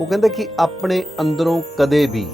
ਉਹ ਕਹਿੰਦਾ ਕਿ ਆਪਣੇ ਅੰਦਰੋਂ ਕਦੇ ਵੀ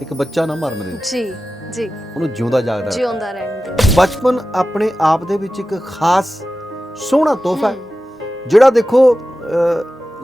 ਇੱਕ ਬੱਚਾ ਨਾ ਮਰਨ ਦੇ ਜੀ ਜੀ। ਉਹਨੂੰ ਜਿਉਂਦਾ ਜਾਗਦਾ। ਜਿਉਂਦਾ ਰਹਿਣ ਦਿਓ ਬਚਪਨ ਆਪਣੇ ਆਪ ਦੇ ਵਿੱਚ ਇੱਕ ਖਾਸ ਸੋਹਣਾ ਤੋਹਫਾ ਹੈ ਜਿਹੜਾ ਦੇਖੋ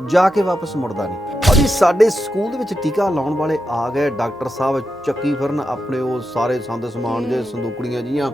ਜਾ ਕੇ ਵਾਪਸ ਮੁੜਦਾ ਨਹੀਂ। ਅਜੀ ਸਾਡੇ ਸਕੂਲ ਦੇ ਵਿੱਚ ਟੀਕਾ ਲਾਉਣ ਵਾਲੇ ਆ ਗਏ। ਡਾਕਟਰ ਸਾਹਿਬ ਚੱਕੀ ਫਿਰਨ ਆਪਣੇ ਉਹ ਸਾਰੇ ਸੰਦ ਸਮਾਨ ਜੇ ਸੰਦੂਕੜੀਆਂ ਜੀਆਂ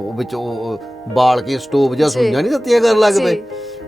ਉਹ ਵਿੱਚ ਉਹ ਬਾਲ ਕੇ ਸਟੋਵ ਜਾਂ। ਸੂਈਆਂ ਨਹੀਂ ਤੱਤੀਆਂ ਕਰਨ ਲੱਗ। ਪਏ।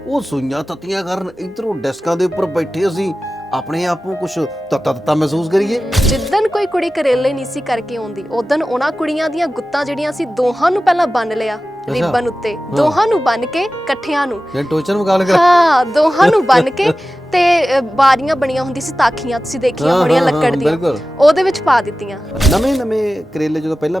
ਉਹ ਸੂਈਆਂ ਤੱਤੀਆਂ ਕਰਨ ਇਧਰੋਂ ਡੈਸਕਾਂ ਦੇ ਉੱਪਰ ਬੈਠੇ ਅਸੀਂ। ਆਪਣੇ ਆਪ ਨੂੰ ਕੁਝ ਤੱਤਾ ਤੱਤਾ ਮਹਿਸੂਸ ਕਰੀਏ। ਜਿੱਦਣ ਕੋਈ ਕੁੜੀ ਕਰੇਲੇ ਨਹੀਂ ਸੀ ਕਰਕੇ ਆਉਂਦੀ ਉਦੋਂ ਉਹਨਾਂ ਕੁੜੀਆਂ ਦੀਆਂ ਗੁੱਤਾਂ ਜਿਹੜੀਆਂ ਸੀ ਦੋਹਾਂ ਨੂੰ ਪਹਿਲਾਂ ਬੰਨ ਲਿਆ। ਰਿਬਨ ਉੱਤੇ ਦੋਹਾਂ ਨੂੰ ਬੰਨ ਕੇ ਇਕੱਠਿਆਂ ਨੂੰ। ਜਾਂ ਟੋਚਰ ਮੁਕਾਲ ਕਰ ਹਾਂ ਦੋਹਾਂ ਨੂੰ ਬੰਨ ਕੇ ਤੇ ਬਾਰੀਆਂ ਬਣੀਆਂ ਹੁੰਦੀ ਸੀ ਤਾਖੀਆਂ ਤੁਸੀਂ ਦੇਖੀਆਂ ਹੋਣੀਆਂ ਲੱਕੜ ਦੀਆਂ। ਉਹਦੇ ਵਿੱਚ ਪਾ ਦਿੱਤੀਆਂ। ਨਵੇਂ ਨਵੇਂ ਕਰੇਲੇ ਜਦੋਂ ਪਹਿਲਾਂ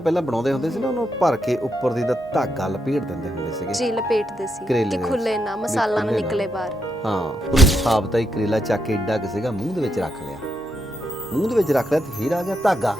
ਪਹਿਲਾਂ ਬਣਾਉਂਦੇ ਹੁੰਦੇ ਸੀ ਨਾ ਉਹਨੂੰ ਭਰ ਕੇ ਉੱਪਰ ਦੀ ਦਾ ਧਾਗਾ ਲਪੇਟ ਦਿੰਦੇ ਹੁੰਦੇ ਸੀਗੇ। ਜੀ ਲਪੇਟਦੇ ਸੀ ਕਿ ਖੁੱਲੇ ਨਾ ਮਸਾਲਾ ਨਾ। ਨਿਕਲੇ ਬਾਹਰ। ਹਾਂ ਉਹਨੂੰ ਸਾਬਤਾ ਹੀ ਕਰੇਲਾ ਚੱਕ ਕੇ ਏਡਾ ਕਿ ਸੀਗਾ ਮੂੰਹ ਦੇ ਵਿੱਚ ਰੱਖ ਲਿਆ। ਮੂੰਹ ਦੇ ਵਿੱਚ ਰੱਖ ਲਿਆ ਤੇ ਫਿਰ ਆ ਗਿਆ ਧਾਗਾ।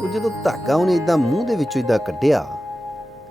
ਉਹ ਜਦੋਂ ਧਾਗਾ ਉਹਨੇ ਇਦਾਂ ਮੂੰਹ ਦੇ ਵਿੱਚੋਂ ਇਦਾਂ ਕੱਢਿਆ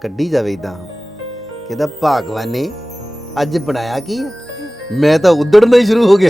ਕੱਢੀ ਜਾਵੇ ਇਦਾਂ ਕਹਿੰਦਾ ਭਗਵਾਨ ਨੇ ਅੱਜ ਬਣਾਇਆ ਕੀ? ਮੈਂ ਤਾਂ ਉਦੜਨਾ ਹੀ ਸ਼ੁਰੂ ਹੋ ਗਿਆ।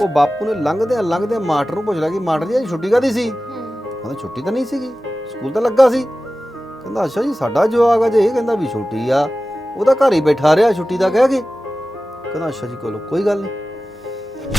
ਉਹ ਬਾਪੂ ਨੇ ਲੰਘਦਿਆਂ ਲੰਘਦਿਆਂ ਮਾਸਟਰ ਨੂੰ ਪੁੱਛ ਲਿਆ ਕਿ ਮਾਸਟਰ ਜੀ ਅੱਜ ਛੁੱਟੀ ਕਾਦੀ ਸੀ? ਹੂੰ। ਕਹਿੰਦਾ ਛੁੱਟੀ ਤਾਂ ਨਹੀਂ ਸੀਗੀ। ਸਕੂਲ ਤਾਂ ਲੱਗਾ ਸੀ। ਕਹਿੰਦਾ ਅੱਛਾ ਜੀ ਸਾਡਾ ਜਵਾਕ ਅਜੇ ਇਹ ਕਹਿੰਦਾ ਵੀ ਛੁੱਟੀ ਆ। ਉਹਦਾ ਘਰ ਹੀ ਬੈਠਾ ਰਿਹਾ ਛੁੱਟੀ ਦਾ ਕਹਿ ਕੇ। ਕਹਿੰਦਾ ਅੱਛਾ ਜੀ ਕੋਲ ਕੋਈ ਗੱਲ ਨਹੀਂ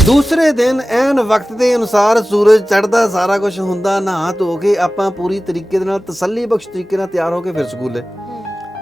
ਦੂਸਰੇ ਦਿਨ ਐਨ ਵਕਤ ਦੇ ਅਨੁਸਾਰ ਸੂਰਜ ਚੜ੍ਹਦਾ ਸਾਰਾ ਕੁਝ ਹੁੰਦਾ ਨਹਾ ਧੋ ਕੇ ਆਪਾਂ ਪੂਰੀ ਤਰੀਕੇ ਦੇ ਨਾਲ ਤਸੱਲੀ ਬਖਸ਼ ਤਰੀਕੇ ਨਾਲ ਤਿਆਰ ਹੋ ਕੇ ਫਿਰ ਸਕੂਲੇ।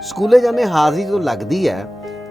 ਸਕੂਲੇ ਜਾਂਦੇ ਹਾਜ਼ਰੀ ਜਦੋਂ ਲੱਗਦੀ ਹੈ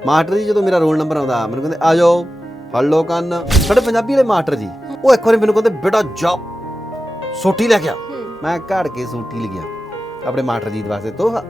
ਮਾਸਟਰ ਜੀ ਜਦੋਂ ਮੇਰਾ ਰੋਲ ਨੰਬਰ ਆਉਂਦਾ ਮੈਨੂੰ ਕਹਿੰਦੇ ਆ ਜਾਓ ਫੜ ਲਓ ਕੰਨ। ਸਾਡੇ ਪੰਜਾਬੀ ਵਾਲੇ ਮਾਸਟਰ ਜੀ ਉਹ ਇੱਕ ਵਾਰੀ ਮੈਨੂੰ ਕਹਿੰਦੇ ਬੇਟਾ ਜਾ। ਸੋਟੀ ਲੈ ਕੇ ਆ। ਮੈਂ ਘੜ ਕੇ ਸੋਟੀ ਲਿਆ ਆਪਣੇ ਮਾਸਟਰ ਜੀ ਦੇ ਵਾਸਤੇ। ਤੋਹਫਾ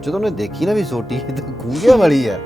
ਜਦੋਂ ਉਹਨੇ ਦੇਖੀ ਨਾ ਵੀ ਸੋਟੀ ਇਹ ਤਾਂ ਗੂੰਗਿਆਂ ਵਾਲੀ ਹੈ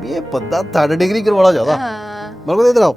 ਵੀ ਇਹ ਬੰਦਾ ਥਰਡ ਡਿਗਰੀ ਕਰਵਾਉਣਾ ਚਾਹਦਾ। ਹਾਂ। ਮੈਂ ਕਹਿੰਦਾ ਇਧਰ ਆਓ।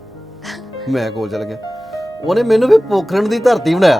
ਮੈਂ ਕੋਲ ਚਲ ਗਿਆ। ਉਹਨੇ ਮੈਨੂੰ ਵੀ ਪੋਖਰਨ ਦੀ ਧਰਤੀ ਬਣਾਇਆ।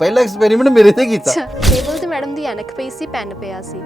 ਪਹਿਲਾ ਐਕਸਪੈਰੀਮੈਂਟ ਮੇਰੇ ਤੇ ਕੀਤਾ। ਟੇਬਲ ਤੇ ਮੈਡਮ ਦੀ ਐਨਕ ਪਈ ਸੀ ਪੈਨ ਪਿਆ ਸੀ।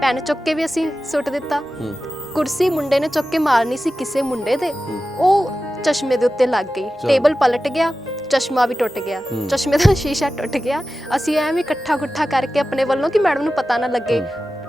ਪੈਨ ਚੁੱਕ ਕੇ ਵੀ ਅਸੀਂ ਸੁੱਟ ਦਿੱਤਾ। ਹੂੰ। ਕੁਰਸੀ ਮੁੰਡੇ ਨੇ ਚੁੱਕ ਕੇ ਮਾਰਨੀ ਸੀ ਕਿਸੇ ਮੁੰਡੇ ਦੇ। ਉਹ ਚਸ਼ਮੇ ਦੇ ਉੱਤੇ ਲੱਗ ਗਈ। ਟੇਬਲ ਪਲਟ ਗਿਆ ਚਸ਼ਮਾ ਵੀ ਟੁੱਟ ਗਿਆ। ਚਸ਼ਮੇ ਦਾ ਸ਼ੀਸ਼ਾ ਟੁੱਟ ਗਿਆ। ਅਸੀਂ ਐਵੇਂ ਇਕੱਠਾ ਇਕੱਠਾ ਕਰਕੇ ਆਪਣੇ ਵੱਲੋਂ ਕਿ ਮੈਡਮ ਨੂੰ ਪਤਾ ਨਾ ਲੱਗੇ।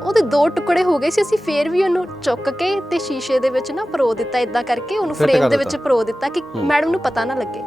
ਉਹਦੇ ਦੋ ਟੁਕੜੇ ਹੋ ਗਏ ਸੀ ਅਸੀਂ ਫੇਰ ਵੀ ਉਹਨੂੰ ਚੁੱਕ ਕੇ ਤੇ ਸ਼ੀਸ਼ੇ ਦੇ ਵਿੱਚ ਨਾ ਪਰੋ ਦਿੱਤਾ ਇਦਾਂ ਕਰਕੇ ਉਹਨੂੰ ਫਰੇਮ ਦੇ ਵਿੱਚ। ਪਰੋ ਦਿੱਤਾ ਕਿ ਮੈਡਮ ਨੂੰ ਪਤਾ ਨਾ ਲੱਗੇ।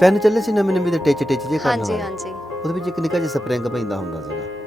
ਪੈਨ ਚੱਲੇ ਸੀ ਨਵੇਂ ਨਵੇਂ ਦੇ ਟਿਚ ਟਿਚ ਜੇ ਕਰਨ ਹਾਂਜੀ ਹਾਂਜੀ। ਉਹਦੇ ਵਿੱਚ ਇੱਕ ਨਿੱਕਾ ਜਿਹਾ ਸਪਰਿੰਗ ਪੈਂਦਾ ਹੁੰਦਾ ਸੀਗਾ।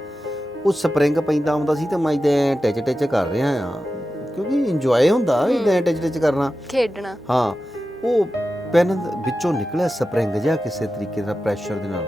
ਉਹ ਸਪਰਿੰਗ ਪੈਂਦਾ ਹੁੰਦਾ ਸੀ ਤੇ ਮੈਂ ਇਦਾਂ ਟਿਚ ਟਿਚ ਕਰ ਰਿਹਾ ਆ ਕਿਉਂਕਿ ਇੰਜੋਏ ਹੁੰਦਾ ਇਦਾਂ ਟਿਚ ਟਿਚ ਕਰਨਾ। ਖੇਡਣਾ। ਹਾਂ ਉਹ ਪੈਨ ਵਿੱਚੋਂ ਨਿਕਲਿਆ ਸਪਰਿੰਗ ਜਿਹਾ ਕਿਸੇ ਤਰੀਕੇ ਦਾ ਪ੍ਰੈਸ਼ਰ ਦੇ ਨਾਲ।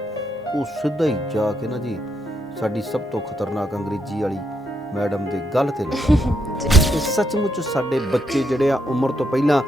ਉਹ ਸਿੱਧਾ ਹੀ ਜਾ ਕੇ ਨਾ ਜੀ ਸਾਡੀ ਸਭ ਤੋਂ ਖਤਰਨਾਕ ਅੰਗਰੇਜ਼ੀ ਵਾਲੀ ਮੈਡਮ ਦੇ ਗੱਲ ਤੇ ਲੱਗਾ। ਸੱਚਮੁੱਚ ਸਾਡੇ ਬੱਚੇ ਜਿਹੜੇ ਆ ਉਮਰ ਤੋਂ ਪਹਿਲਾਂ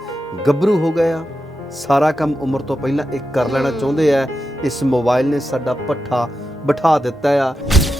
ਗੱਭਰੂ ਹੋ ਗਏ ਆ। ਸਾਰਾ ਕੰਮ ਉਮਰ ਤੋਂ ਪਹਿਲਾਂ ਇਹ ਕਰ ਲੈਣਾ ਚਾਹੁੰਦੇ ਆ। ਇਸ ਮੋਬਾਈਲ ਨੇ ਸਾਡਾ ਪੱਠਾ ਬਿਠਾ ਦਿੱਤਾ ਆ।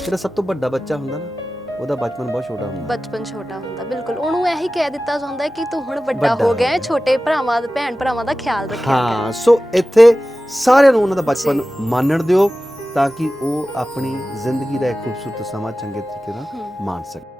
ਜਿਹੜਾ ਸਭ ਤੋਂ ਵੱਡਾ ਬੱਚਾ ਹੁੰਦਾ ਨਾ ਉਹਦਾ ਬਚਪਨ ਬਹੁਤ ਛੋਟਾ ਹੁੰਦਾ। ਬਚਪਨ ਛੋਟਾ ਹੁੰਦਾ ਬਿਲਕੁਲ। ਉਹਨੂੰ ਇਹੀ ਕਹਿ ਦਿੱਤਾ ਜਾਂਦਾ ਹੈ ਕਿ ਤੂੰ ਹੁਣ ਵੱਡਾ ਵੱਡਾ ਹੋ ਗਿਆ ਹੈ ਛੋਟੇ ਭਰਾਵਾਂ ਦੇ ਭੈਣ ਭਰਾਵਾਂ ਦਾ ਖਿਆਲ ਰੱਖਿਆ ਹਾਂ ਸੋ ਇੱਥੇ ਸਾਰਿਆਂ ਨੂੰ ਉਹਨਾਂ ਦਾ ਬਚਪਨ ਮਾਣਨ ਦਿਓ ਤਾਂ ਕਿ ਉਹ ਆਪਣੀ ਜ਼ਿੰਦਗੀ ਦਾ ਇੱਕ ਖੂਬਸੂਰਤ ਸਮਾਂ ਚੰਗੇ ਤਰੀਕੇ ਨਾਲ ਹੂੰ। ਮਾਣ ਸਕਣ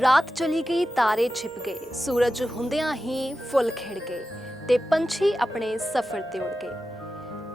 ਰਾਤ ਚਲੀ ਗਈ ਤਾਰੇ ਛਿਪ ਗਏ ਸੂਰਜ ਹੁੰਦਿਆਂ ਹੀ ਫੁੱਲ ਖਿੜ ਗਏ ਤੇ ਪੰਛੀ ਆਪਣੇ ਸਫ਼ਰ ਤੇ ਉੜ ਗਏ।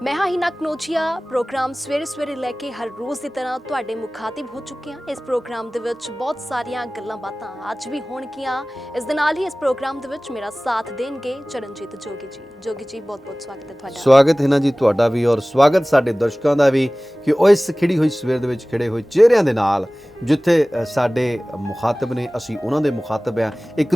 ਮੈਂ ਹਾਂ ਹਿਨਾ ਕਨੋਚੀਆ। ਪ੍ਰੋਗਰਾਮ ਸਵੇਰੇ ਸਵੇਰੇ ਲੈ ਕੇ ਹਰ ਰੋਜ਼ ਦੀ ਤਰ੍ਹਾਂ ਤੁਹਾਡੇ ਮੁਖਾਤਿਬ ਹੋ ਚੁੱਕੇ ਹਾਂ। ਇਸ ਪ੍ਰੋਗਰਾਮ ਦੇ ਵਿੱਚ ਬਹੁਤ ਸਾਰੀਆਂ ਗੱਲਾਂ ਬਾਤਾਂ ਅੱਜ ਵੀ ਹੋਣਗੀਆਂ। ਇਸ ਦੇ ਨਾਲ ਹੀ ਇਸ ਪ੍ਰੋਗਰਾਮ ਦੇ ਵਿੱਚ ਮੇਰਾ ਸਾਥ ਦੇਣਗੇ ਚਰਨਜੀਤ ਜੋਗੀ ਜੀ। ਜੋਗੀ ਜੀ, ਬਹੁਤ ਬਹੁਤ ਸਵਾਗਤ ਹੈ ਤੁਹਾਡਾ। ਸਵਾਗਤ ਹੈ ਨਾ ਜੀ ਤੁਹਾਡਾ ਵੀ ਔਰ ਸਵਾਗਤ ਸਾਡੇ ਦਰਸ਼ਕਾਂ ਦਾ ਵੀ ਕਿ ਉਹ ਇਸ ਖਿੜੀ ਹੋਈ ਸਵੇਰ ਦੇ ਵਿੱਚ ਖੜੇ ਹੋਏ ਚਿਹਰਿਆਂ ਦੇ ਨਾਲ ਜਿੱਥੇ ਸਾਡੇ ਮੁਖਾਤਬ ਨੇ, ਅਸੀਂ ਉਹਨਾਂ ਦੇ ਮੁਖਾਤਬ ਆ ਇੱਕ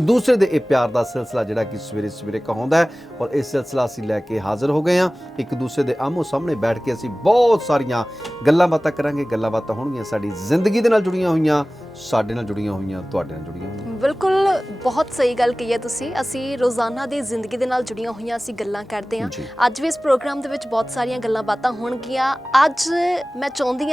ਦੂਸਰੇ ਦੇ ਇਹ ਪਿਆਰ ਦਾ ਸਿਲਸਿਲਾ ਜਿਹੜਾ ਕਿ ਸਵੇਰੇ ਸਵੇਰੇ ਕਹਾਉਂਦਾ ਹੈ ਔਰ ਇਹ ਸਿਲਸਿਲਾ ਅਸੀਂ ਲੈ ਕੇ ਹਾਜ਼ਰ ਹੋ ਗਏ ਹਾਂ। ਇੱਕ ਦੂਸਰੇ ਦੇ ਆਮੋ ਸਾਹਮਣੇ ਬੈਠ ਕੇ ਅਸੀਂ ਬਹੁਤ ਸਾਰੀਆਂ ਗੱਲਾਂ ਬਾਤਾਂ ਕਰਾਂਗੇ ਗੱਲਾਂ ਬਾਤਾਂ ਹੋਣਗੀਆਂ ਸਾਡੀ ਜ਼ਿੰਦਗੀ ਦੇ ਨਾਲ ਜੁੜੀਆਂ ਹੋਈਆਂ ਸਾਡੇ ਨਾਲ ਜੁੜੀਆਂ ਹੋਈਆਂ ਤੁਹਾਡੇ ਨਾਲ ਜੁੜੀਆਂ ਹੋਈਆਂ। ਬਿਲਕੁਲ ਬਹੁਤ ਸਹੀ ਗੱਲ ਕਹੀ ਹੈ ਤੁਸੀਂ। ਅਸੀਂ ਰੋਜ਼ਾਨਾ ਦੀ ਜ਼ਿੰਦਗੀ ਦੇ ਨਾਲ ਜੁੜੀਆਂ ਹੋਈਆਂ ਅਸੀਂ ਗੱਲਾਂ ਕਰਦੇ ਹਾਂ। ਅੱਜ ਵੀ ਇਸ ਪ੍ਰੋਗਰਾਮ ਦੇ ਵਿੱਚ ਬਹੁਤ ਸਾਰੀਆਂ ਗੱਲਾਂ ਬਾਤਾਂ ਹੋਣਗੀਆਂ। ਅੱਜ ਮੈਂ ਚਾਹੁੰਦੀ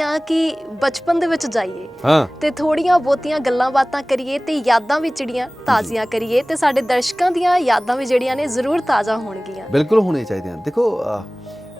ਹਾਂ ਕਿ ਬਚਪਨ ਦੇ ਵਿੱਚ ਜਾਈਏ ਹਾਂ। ਤੇ ਥੋੜੀਆਂ ਬਹੁਤੀਆਂ ਗੱਲਾਂ ਬਾਤਾਂ ਕਰੀਏ ਤੇ ਯਾਦਾਂ ਵੀ ਜਿਹੜੀਆਂ ਤਾਜ਼ੀਆਂ ਕਰੀਏ ਤੇ ਸਾਡੇ ਦਰਸ਼ਕਾਂ ਦੀਆਂ ਯਾਦਾਂ ਵੀ ਜਿਹੜੀਆਂ ਨੇ ਜ਼ਰੂਰ ਤਾਜ਼ਾ ਹੋਣਗੀਆਂ। ਬਿਲਕੁਲ ਹੋਣੇ ਚਾਹੀਦੇ ਹਨ। ਦੇਖੋ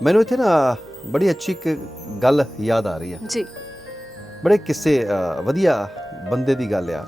ਮੈਨੂੰ ਇੱਥੇ ਨਾ ਬੜੀ ਅੱਛੀ ਇੱਕ ਗੱਲ ਯਾਦ ਆ ਰਹੀ ਹੈ। ਜੀ। ਬੜੇ ਕਿਸੇ ਅ, ਵਧੀਆ ਬੰਦੇ ਦੀ ਗੱਲ ਆ।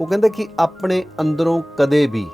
ਉਹ ਕਹਿੰਦਾ ਕਿ ਆਪਣੇ ਅੰਦਰੋਂ ਕਦੇ ਵੀ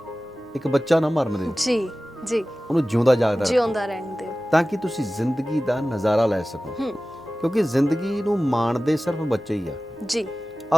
ਇੱਕ ਬੱਚਾ ਨਾ ਮਰਨ ਦੇ ਜੀ ਜੀ। ਉਹਨੂੰ ਜਿਉਂਦਾ ਜਾਗਦਾ ਰੱਖੋ, ਜਿਉਂਦਾ ਰਹਿਣ ਦਿਓ। ਤਾਂ ਕਿ ਤੁਸੀਂ ਜ਼ਿੰਦਗੀ ਦਾ ਨਜ਼ਾਰਾ ਲੈ ਸਕੋ। ਹੂੰ। ਕਿਉਂਕਿ ਜ਼ਿੰਦਗੀ ਨੂੰ ਮਾਣਦੇ ਸਿਰਫ ਬੱਚੇ ਹੀ ਆ। ਜੀ।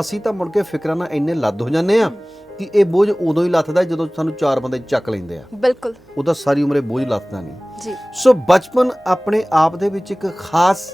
ਅਸੀਂ ਤਾਂ ਮੁੜ ਕੇ ਫਿਕਰਾਂ ਨਾਲ ਇੰਨੇ ਲੱਦ ਹੋ ਜਾਂਦੇ ਆ ਕਿ ਇਹ ਬੋਝ ਉਦੋਂ ਹੀ ਲੱਥਦਾ ਜਦੋਂ ਸਾਨੂੰ ਚਾਰ ਬੰਦੇ ਚੱਕ ਲੈਂਦੇ ਆ। ਬਿਲਕੁਲ। ਉਹਦਾ ਸਾਰੀ ਉਮਰ ਇਹ ਬੋਝ ਲੱਥਦਾ ਨਹੀਂ। ਜੀ। ਸੋ ਬਚਪਨ ਆਪਣੇ ਆਪ ਦੇ ਵਿੱਚ ਇੱਕ ਖਾਸ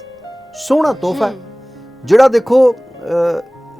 ਸੋਹਣਾ ਤੋਹਫਾ ਹੈ ਜਿਹੜਾ ਦੇਖੋ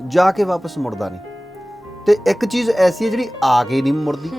ਜਾ ਕੇ ਵਾਪਸ ਮੁੜਦਾ ਨਹੀਂ। ਤੇ ਇੱਕ ਚੀਜ਼ ਐਸੀ ਹੈ ਜਿਹੜੀ ਆ ਕੇ ਨਹੀਂ ਮੁੜਦੀ।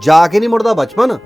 ਜਾ ਕੇ ਨਹੀਂ ਮੁੜਦਾ ਬਚਪਨ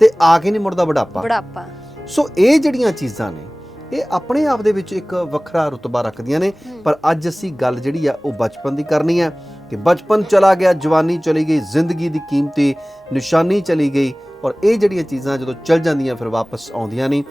ਤੇ ਆ ਕੇ ਨਹੀਂ ਮੁੜਦਾ ਬੁਢਾਪਾ। ਬੁਢਾਪਾ। ਸੋ ਇਹ ਜਿਹੜੀਆਂ ਚੀਜ਼ਾਂ ਨੇ ਇਹ ਆਪਣੇ ਆਪ ਦੇ ਵਿੱਚ ਇੱਕ ਵੱਖਰਾ ਰੁਤਬਾ ਰੱਖਦੀਆਂ ਨੇ। ਪਰ ਅੱਜ ਅਸੀਂ ਗੱਲ ਜਿਹੜੀ ਆ ਉਹ ਬਚਪਨ ਦੀ ਕਰਨੀ ਹੈ ਕਿ ਬਚਪਨ ਚਲਾ ਗਿਆ ਜਵਾਨੀ ਚਲੀ ਗਈ ਜ਼ਿੰਦਗੀ ਦੀ ਕੀਮਤੀ ਨਿਸ਼ਾਨੀ ਚਲੀ ਗਈ ਔਰ ਇਹ ਜਿਹੜੀਆਂ ਚੀਜ਼ਾਂ ਜਦੋਂ ਚਲ ਜਾਂਦੀਆਂ ਫਿਰ ਵਾਪਸ ਆਉਂਦੀਆਂ ਨਹੀਂ।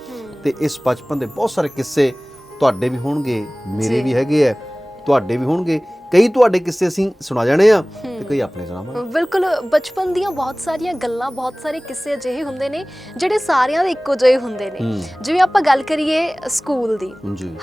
ਤੇ ਇਸ ਬਚਪਨ ਦੇ ਬਹੁਤ ਸਾਰੇ ਕਿੱਸੇ ਤੁਹਾਡੇ ਵੀ ਹੋਣਗੇ ਮੇਰੇ। ਵੀ ਹੈਗੇ ਆ ਤੁਹਾਡੇ ਵੀ ਹੋਣਗੇ। ਕਈ ਤੁਹਾਡੇ ਕਿੱਸੇ ਅਸੀਂ ਸੁਣਾ ਜਾਣੇ ਆ ਤੇ ਕਈ ਆਪਣੇ ਸੁਣਾਵਾਂਗੇ। ਬਿਲਕੁਲ ਬਚਪਨ ਦੀਆਂ ਬਹੁਤ ਸਾਰੀਆਂ ਗੱਲਾਂ ਬਹੁਤ ਸਾਰੇ ਕਿੱਸੇ ਅਜਿਹੇ ਹੁੰਦੇ ਨੇ ਜਿਹੜੇ ਸਾਰਿਆਂ ਦੇ ਇੱਕੋ ਜਿਹੇ ਹੁੰਦੇ ਨੇ। ਜਿਵੇਂ ਆਪਾਂ ਗੱਲ ਕਰੀਏ ਸਕੂਲ ਦੀ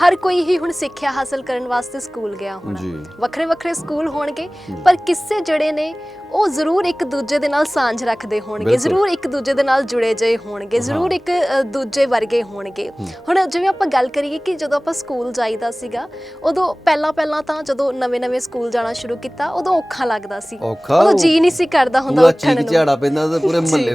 ਹਰ ਕੋਈ ਹੀ ਹੁਣ ਸਿੱਖਿਆ ਹਾਸਲ ਕਰਨ ਵਾਸਤੇ ਸਕੂਲ ਗਿਆ ਹੋਣਾ। ਵੱਖਰੇ ਵੱਖਰੇ ਸਕੂਲ ਹੋਣਗੇ ਪਰ ਕਿੱਸੇ ਜਿਹੜੇ ਨੇ ਉਹ ਜ਼ਰੂਰ ਇੱਕ ਦੂਜੇ ਦੇ ਨਾਲ ਸਾਂਝ ਰੱਖਦੇ ਹੋਣਗੇ ਬਿਲਕੁਲ। ਜ਼ਰੂਰ ਇੱਕ ਦੂਜੇ ਦੇ ਨਾਲ ਜੁੜੇ ਜਏ ਹੋਣਗੇ ਜ਼ਰੂਰ ਇੱਕ ਅ, ਦੂਜੇ ਵਰਗੇ ਹੋਣਗੇ। ਹੁਣ ਜਿਵੇਂ ਆਪਾਂ ਗੱਲ ਕਰੀਏ ਕਿ ਜਦੋਂ ਆਪਾਂ ਸਕੂਲ ਜਾਈਦਾ ਸੀਗਾ ਉਦੋਂ ਪਹਿਲਾਂ ਪਹਿਲਾਂ ਤਾਂ ਜਦੋਂ ਨਵੇਂ-ਨਵੇਂ ਸਕੂਲ ਜਾਣਾ ਸ਼ੁਰੂ ਕੀਤਾ ਉਦੋਂ ਔਖਾ ਲੱਗਦਾ ਸੀ। ਔਖਾ? ਉਦੋਂ ਜੀ ਨਹੀਂ ਸੀ ਕਰਦਾ ਹੁੰਦਾ ਪੂਰਾ ਉੱਠਣ ਚੀਕ ਨੂੰ। ਝਾੜਾ ਪੈਂਦਾ ਤੇ ਪੂਰੇ ਮਹੱਲੇ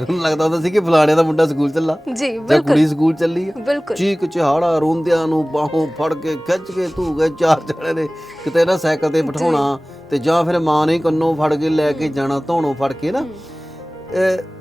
ਨੂੰ ਲੱਗਦਾ ਹੁੰਦਾ ਸੀ ਕਿ ਫਲਾਣੇ ਦਾ ਮੁੰਡਾ ਸਕੂਲ ਚੱਲਾ ਜੀ ਜਾਂ ਬਿਲਕੁਲ। ਕੁੜੀ ਸਕੂਲ ਚੱਲੀ ਆ। ਬਿਲਕੁਲ। ਚੀਕ ਝਾੜਾ ਰੋਂਦਿਆਂ ਨੂੰ ਬਾਹੋਂ ਫੜ ਕੇ ਖਿੱਚ ਕੇ ਧੂ ਗਏ ਚਾਰ ਜਣੇ ਨੇ ਕਿਤੇ ਨਾ ਸਾਈਕਲ ਤੇ ਬਿਠਾਉਣਾ ਤੇ ਜਾਂ ਫਿਰ ਮਾਂ ਨੇ ਕੰਨੋਂ ਫੜ ਕੇ ਲੈ ਕੇ ਜਾਣਾ ਧੌਣੋਂ ਫੜ ਕੇ ਨਾ।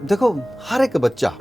ਦੇਖੋ ਹਰ ਇੱਕ ਬੱਚਾ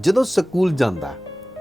ਜਦੋਂ ਸਕੂਲ ਜਾਂਦਾ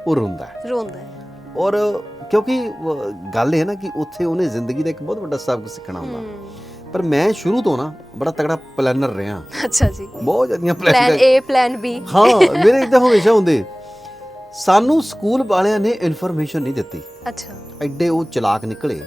ਉਹ ਰੋਂਦਾ ਹੈ। ਰੋਂਦਾ ਹੈ। ਔਰ ਕਿਉਂਕਿ ਗੱਲ ਇਹ ਹੈ ਨਾ ਕਿ ਉੱਥੇ ਉਹਨੇ ਜ਼ਿੰਦਗੀ ਦਾ ਇੱਕ ਬਹੁਤ ਵੱਡਾ ਸਬਕ ਸਿੱਖਣਾ ਹੁੰਦਾ। ਪਰ ਮੈਂ ਸ਼ੁਰੂ ਤੋਂ ਨਾ ਬੜਾ ਤਗੜਾ ਪਲੈਨਰ ਰਿਹਾ। ਅੱਛਾ ਜੀ। ਬਹੁਤ ਜ਼ਿਆਦੀਆਂ plan plan A plan B ਹਾਂ ਮੇਰੇ ਇਦਾਂ ਹਮੇਸ਼ਾ ਹੁੰਦੇ। ਸਾਨੂੰ ਸਕੂਲ ਵਾਲਿਆਂ ਨੇ ਇਨਫੋਰਮੇਸ਼ਨ ਨਹੀਂ ਦਿੱਤੀ। ਅੱਛਾ। ਐਡੇ ਉਹ ਚਲਾਕ ਨਿਕਲੇ।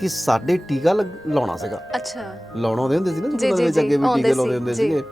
ਕਿ ਸਾਡੇ ਟੀਕਾ ਲਾਉਣਾ ਸੀਗਾ। ਅੱਛਾ। ਲਾਉਣਾ ਹੁੰਦੇ ਹੁੰਦੇ ਸੀ ਨਾ ਸਕੂਲਾਂ ਦੇ ਵਿੱਚ ਜੀ, ਅੱਗੇ ਵੀ ਟੀਕੇ ਲਾਉਂਦੇ ਹੁੰਦੇ। ਸੀਗੇ।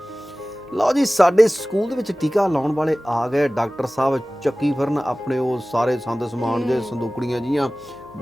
ਲਓ ਜੀ ਸਾਡੇ ਸਕੂਲ ਦੇ ਵਿੱਚ ਟੀਕਾ ਲਾਉਣ ਵਾਲੇ ਆ ਗਏ। ਡਾਕਟਰ ਸਾਹਿਬ ਚੱਕੀ ਫਿਰਨ ਆਪਣੇ ਉਹ ਸਾਰੇ ਸੰਦ ਸਮਾਨ ਜੇ ਸੰਦੂਕੜੀਆਂ ਜੀਆਂ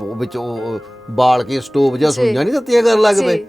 ਉਹ ਵਿੱਚ ਉਹ ਬਾਲ ਕੇ ਸਟੋਵ ਜਾਂ। ਸੂਈਆਂ ਨਹੀਂ ਤੱਤੀਆਂ ਕਰਨ ਲੱਗ। ਪਏ।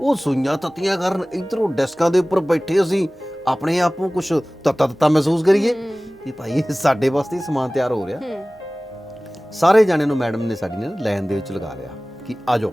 ਉਹ ਸੂਈਆਂ ਤੱਤੀਆਂ ਕਰਨ ਇਧਰੋਂ ਡੈਸਕਾਂ ਦੇ ਉੱਪਰ ਬੈਠੇ ਅਸੀਂ ਆਪਣੇ ਆਪ ਨੂੰ ਕੁਝ ਤੱਤਾ ਤੱਤਾ ਮਹਿਸੂਸ ਕਰੀਏ ਕਿ ਭਾਈ ਸਾਡੇ ਵਾਸਤੇ ਸਮਾਨ ਤਿਆਰ ਹੋ ਰਿਹਾ। ਸਾਰੇ ਜਾਣਿਆਂ ਨੂੰ ਮੈਡਮ ਨੇ ਸਾਡੀ ਨੇ ਲਾਈਨ ਦੇ ਵਿੱਚ ਲਗਾ ਲਿਆ। ਕਿ ਆ ਜਾਓ।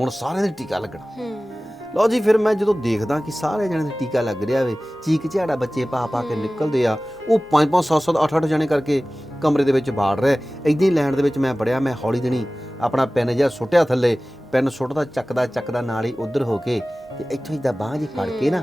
ਹੁਣ ਸਾਰਿਆਂ ਦੇ ਟੀਕਾ ਲੱਗਣਾ। ਹੂੰ। ਲਓ ਜੀ ਫਿਰ ਮੈਂ ਜਦੋਂ ਦੇਖਦਾ ਕਿ ਸਾਰੇ ਜਣਿਆਂ ਦੇ ਟੀਕਾ ਲੱਗ ਰਿਹਾ ਵੇ ਚੀਕ ਝਾੜਾ ਬੱਚੇ ਪਾ ਪਾ ਕੇ ਨਿਕਲਦੇ ਆ ਉਹ 5 5 7 7 8 8 ਜਣੇ ਕਰਕੇ ਕਮਰੇ ਦੇ ਵਿੱਚ ਬਾੜ ਰਹੇ। ਇਦਾਂ ਹੀ ਲਾਈਨ ਦੇ ਵਿੱਚ ਮੈਂ ਬੜਿਆ ਮੈਂ ਹੌਲੀ ਦੇਣੀ ਆਪਣਾ ਪੈਨ ਜਿਹਾ ਸੁੱਟਿਆ ਥੱਲੇ। ਪੈਨ ਸੁੱਟਦਾ ਚੱਕਦਾ ਚੱਕਦਾ ਨਾਲ ਹੀ ਉਧਰ ਹੋ ਕੇ ਤੇ ਇੱਥੋਂ ਹੀ ਦਾ ਬਾਂਹ ਜੀ ਫੜ ਕੇ ਨਾ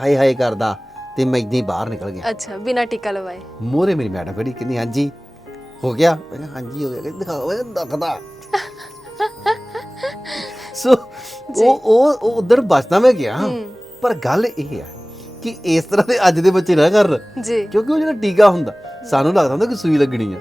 ਹਾਏ ਹਾਏ ਕਰਦਾ ਤੇ ਮੈਂ ਇਦਾਂ ਹੀ ਬਾਹਰ ਨਿਕਲ ਗਿਆ। ਅੱਛਾ ਬਿਨਾ ਟਿਕਾ ਲਵਾਏ। ਮੋਰੇ ਮੇਰੀ ਮੈਡਮ ਕਹਿੰਦੀ ਹਾਂਜੀ ਹੋ ਗਿਆ? ਮੈਂ ਕਿਹਾ ਹਾਂਜੀ ਹੋ ਗਿਆ। ਕਹਿੰਦੀ ਦਿਖਾਓ ਇਹ ਦੁਖਦਾ ਸੋ ਉਹ ਉਹ ਉਹ ਉਧਰ ਬਚਦਾ ਮੈਂ ਗਿਆ। ਪਰ ਗੱਲ ਇਹ ਹੈ ਕਿ ਇਸ ਤਰ੍ਹਾਂ ਦੇ ਅੱਜ ਦੇ ਬੱਚੇ ਨਾ ਕਰਨ ਜੀ। ਕਿਉਂਕਿ ਉਹ ਜਿਹੜਾ ਟੀਕਾ ਹੁੰਦਾ ਸਾਨੂੰ ਲੱਗਦਾ ਹੁੰਦਾ ਕਿ ਸੂਈ ਲੱਗਣੀ ਆ।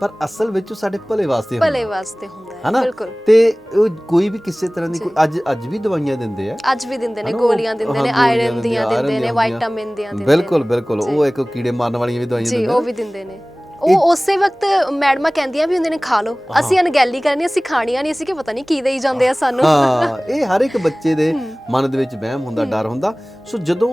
ਪਰ ਅਸਲ ਵਿੱਚ ਉਹ ਸਾਡੇ ਭਲੇ ਵਾਸਤੇ ਹੁੰਦਾ। ਭਲੇ ਵਾਸਤੇ ਹੁੰਦਾ ਹੈ ਹਨਾ? ਬਿਲਕੁਲ। ਤੇ ਉਹ ਕੋਈ ਵੀ ਕਿਸੇ ਤਰ੍ਹਾਂ ਦੀ ਕੋਈ ਅੱਜ ਅੱਜ ਵੀ ਦਵਾਈਆਂ ਦਿੰਦੇ ਆ। ਅੱਜ ਵੀ ਦਿੰਦੇ ਨੇ ਗੋਲੀਆਂ ਦਿੰਦੇ ਨੇ ਆਇਰਨ ਦੀਆਂ ਦਿੰਦੇ ਨੇ ਵਿਟਾਮਿਨ ਦੀਆਂ ਦਿੰਦੇ ਬਿਲਕੁਲ ਬਿਲਕੁਲ। ਉਹ ਇੱਕ ਕੀੜੇ ਮਾਰਨ ਵਾਲੀਆਂ ਵੀ ਦਵਾਈਆਂ ਜੀ ਦਿੰਦੇ ਉਹ ਵੀ ਦਿੰਦੇ ਨੇ। ਉਹ ਉਸੇ ਵਕਤ ਮੈਡਮਾਂ ਕਹਿੰਦੀਆਂ ਵੀ ਹੁੰਦੇ ਨੇ ਖਾ ਲਓ। ਅਸੀਂ ਅਣਗਹਿਲੀ ਕਰਨੀ ਅਸੀਂ ਖਾਣੀਆਂ ਨਹੀਂ ਅਸੀਂ ਕਿ ਪਤਾ ਨਹੀਂ ਕੀ ਦੇਈ ਜਾਂਦੇ ਆ ਸਾਨੂੰ। ਹਾਂ ਇਹ ਹਰ ਇੱਕ ਬੱਚੇ ਦੇ ਮਨ ਦੇ ਵਿੱਚ ਵਹਿਮ ਹੁੰਦਾ ਡਰ ਹੁੰਦਾ। ਸੋ ਜਦੋਂ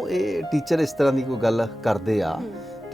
ਇਹ ਟੀਚਰ ਇਸ ਤਰ੍ਹਾਂ ਦੀ ਕੋਈ ਗੱਲ ਕਰਦੇ ਆ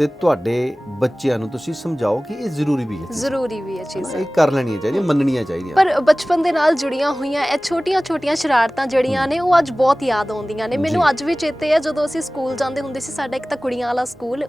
ਤੇ ਤੁਹਾਡੇ ਬੱਚਿਆਂ ਨੂੰ ਤੁਸੀਂ ਸਮਝਾਓ ਕਿ ਇਹ ਜ਼ਰੂਰੀ ਵੀ ਹੈ ਜ਼ਰੂਰੀ ਵੀ ਇਹ ਚੀਜ਼। ਇਹ ਕਰ ਲੈਣੀਆਂ ਚਾਹੀਦੀਆਂ ਮੰਨਣੀਆਂ ਚਾਹੀਦੀਆਂ। ਪਰ ਬਚਪਨ ਦੇ ਨਾਲ ਜੁੜੀਆਂ ਹੋਈਆਂ ਇਹ ਛੋਟੀਆਂ-ਛੋਟੀਆਂ ਸ਼ਰਾਰਤਾਂ ਜਿਹੜੀਆਂ ਨੇ ਉਹ ਅੱਜ ਬਹੁਤ ਯਾਦ ਆਉਂਦੀਆਂ ਨੇ। ਮੈਨੂੰ ਅੱਜ ਵੀ ਚੇਤੇ ਹੈ ਜਦੋਂ ਅਸੀਂ ਸਕੂਲ ਜਾਂਦੇ ਹੁੰਦੇ ਸੀ ਸਾਡਾ ਇੱਕ ਤਾਂ ਕੁੜੀਆਂ ਵਾਲਾ ਸਕੂਲ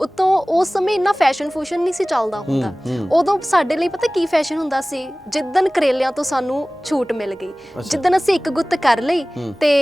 ਉੱਤੋਂ ਉਸ ਸਮੇਂ ਇੰਨਾ ਫੈਸ਼ਨ ਫੂਸ਼ਨ ਨਹੀਂ ਸੀ ਚੱਲਦਾ ਹੁੰਦਾ। ਉਦੋਂ ਸਾਡੇ ਲਈ ਪਤਾ ਕੀ ਫੈਸ਼ਨ ਹੁੰਦਾ ਸੀ? ਜਿੱਦਨ ਕਰੇਲਿਆਂ ਤੋਂ ਸਾਨੂੰ ਛੂਟ ਮਿਲ ਗਈ। ਜਿੱਦਨ ਅਸੀਂ ਇੱਕ ਗੁੱਤ ਕਰ ਲਈ ਤੇ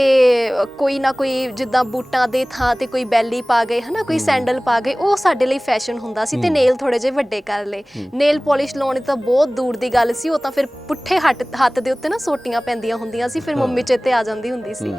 ਕੋਈ ਨਾ ਕੋਈ ਜਿੱਦਾਂ ਬੂਟਾਂ ਦੇ ਥਾਂ ਤੇ ਕੋਈ ਬੈਲੀ ਪਾ ਗਏ ਹਨਾ ਕੋਈ ਸੈਂਡਲ ਪਾ ਗਏ ਉਹ ਸਾਡੇ ਲਈ ਫੈਸ਼ਨ ਹੁੰਦਾ ਸੀ ਤੇ ਨੇਲ ਥੋੜੇ ਜਿਹੇ ਵੱਡੇ ਕਰ ਲਏ। ਨੇਲ ਪਾਲਿਸ਼ ਲਾਉਣੀ ਤਾਂ ਬਹੁਤ ਦੂਰ ਦੀ ਗੱਲ ਸੀ ਉਹ ਤਾਂ ਫਿਰ ਪੁੱਠੇ ਹੱਥ ਹੱਥ ਦੇ ਉੱਤੇ ਨਾ ਸੋਟੀਆਂ ਪੈਂਦੀਆਂ ਹੁੰਦੀਆਂ ਸੀ ਫਿਰ ਮੰਮੀ ਚੇਤੇ ਆ ਜਾਂਦੀ ਹੁੰਦੀ ਸੀ।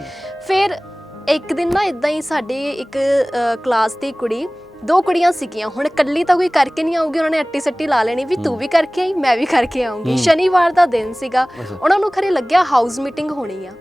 ਫਿਰ ਇੱਕ ਦਿਨ ਨਾ ਇਦਾਂ ਹੀ ਸਾਡੇ ਇੱਕ ਕਲਾਸ ਦੀ ਕੁੜੀ ਦੋ ਕੁੜੀਆਂ ਸੀਗੀਆਂ। ਹੁਣ ਇਕੱਲੀ ਤਾਂ ਕੋਈ ਕਰਕੇ ਨਹੀਂ ਆਊਗੀ ਉਹਨਾਂ ਨੇ ਅੱਟੀ ਸੱਟੀ ਲਾ ਲੈਣੀ ਵੀ ਤੂੰ ਵੀ ਕਰਕੇ ਆਈ ਮੈਂ ਵੀ ਕਰਕੇ ਆਉਂਗੀ ਸ਼ਨੀਵਾਰ ਦਾ ਦਿਨ ਸੀਗਾ। ਉਹਨਾਂ ਨੂੰ ਖਰੇ ਲੱਗਿਆ ਹਾਊਸ ਮੀਟਿੰਗ ਹੋਣੀ ਆ।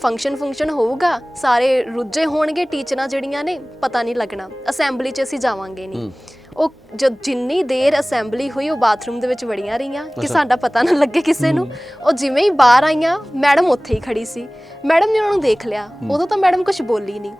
ਫੰਕਸ਼ਨ ਫੰਕਸ਼ਨ ਹੋਊਗਾ ਸਾਰੇ ਰੁੱਝੇ ਹੋਣਗੇ ਟੀਚਰਾਂ ਜਿਹੜੀਆਂ ਨੇ ਪਤਾ ਨਹੀਂ ਲੱਗਣਾ। ਅਸੈਂਬਲੀ 'ਚ ਅਸੀਂ ਜਾਵਾਂਗੇ ਨਹੀਂ। ਉਹ ਜਦ ਜਿੰਨੀ ਦੇਰ ਅਸੈਂਬਲੀ ਹੋਈ ਉਹ ਬਾਥਰੂਮ ਦੇ ਵਿੱਚ ਵੜੀਆਂ ਰਹੀਆਂ ਕਿ ਸਾਡਾ ਪਤਾ ਨਾ ਲੱਗੇ ਕਿਸੇ ਨੂੰ। ਉਹ ਜਿਵੇਂ ਹੀ ਬਾਹਰ ਆਈਆਂ ਮੈਡਮ ਉੱਥੇ ਹੀ ਖੜੀ ਸੀ। ਮੈਡਮ ਨੇ ਉਹਨਾਂ ਨੂੰ ਦੇਖ ਲਿਆ। ਉਦੋਂ ਤਾਂ ਮੈਡਮ ਕੁਝ ਬੋਲੀ ਨਹੀਂ।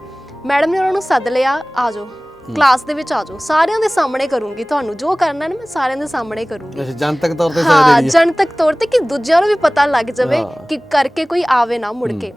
ਮੈਡਮ ਨੇ ਉਹਨਾਂ ਨੂੰ ਸੱਦ ਲਿਆ ਆ ਜਾਓ। ਕਲਾਸ ਦੇ ਵਿੱਚ ਆ ਜਾਓ। ਸਾਰਿਆਂ ਦੇ ਸਾਹਮਣੇ ਕਰੂੰਗੀ ਤੁਹਾਨੂੰ। ਜੋ ਕਰਨਾ ਨਾ ਮੈਂ ਸਾਰਿਆਂ ਦੇ ਸਾਹਮਣੇ ਕਰੂੰਗੀ। ਅੱਛਾ ਜਨਤਕ ਤੌਰ ਤੇ ਸਜ਼ਾ ਦੇਣੀ ਹੈ ਜਨਤਕ ਤੌਰ ਤੇ ਕਿ ਦੂਜਿਆਂ ਨੂੰ ਵੀ ਪਤਾ ਲੱਗ ਜਾਵੇ। ਕਿ ਕਰਕੇ ਕੋਈ ਆਵੇ ਨਾ ਮੁੜ ਕੇ।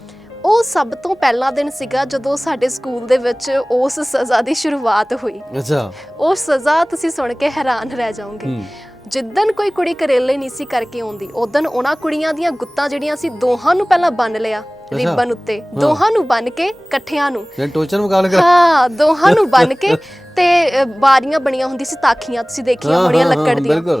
ਉਹ ਸਭ ਤੋਂ ਪਹਿਲਾ ਦਿਨ ਸੀਗਾ ਜਦੋਂ ਸਾਡੇ ਸਕੂਲ ਦੇ ਵਿੱਚ ਉਸ ਸਜ਼ਾ ਦੀ ਸ਼ੁਰੂਆਤ ਹੋਈ। ਅੱਛਾ। ਉਹ ਸਜ਼ਾ ਤੁਸੀਂ ਸੁਣ ਕੇ ਹੈਰਾਨ ਰਹਿ ਜਾਓਗੇ। ਜਿੱਦਨ ਕੋਈ ਕੁੜੀ ਕਰੇਲੇ ਨਹੀਂ ਸੀ ਕਰਕੇ ਆਉਂਦੀ ਉਦੋਂ ਉਹਨਾਂ ਕੁੜੀਆਂ ਦੀਆਂ ਗੁੱਤਾਂ ਜਿਹੜੀਆਂ ਸੀ ਦੋਹਾਂ ਨੂੰ ਪਹਿਲਾਂ ਬੰਨ ਲਿਆ ਰਿਬਨ ਉੱਤੇ। ਦੋਹਾਂ ਨੂੰ ਬੰਨ ਕੇ ਇਕੱਠਿਆਂ ਨੂੰ। ਜੇ ਟੋਚਰ ਮੁਕਾਬਲੇ ਕਰ ਹਾਂ ਦੋਹਾਂ ਨੂੰ ਬੰਨ ਕੇ ਤੇ ਬਾਰੀਆਂ ਬਣੀਆਂ ਹੁੰਦੀ ਸੀ ਤਾਖੀਆਂ ਤੁਸੀਂ ਦੇਖੀਆਂ ਹੋਣੀਆਂ ਲੱਕੜ ਦੀਆਂ।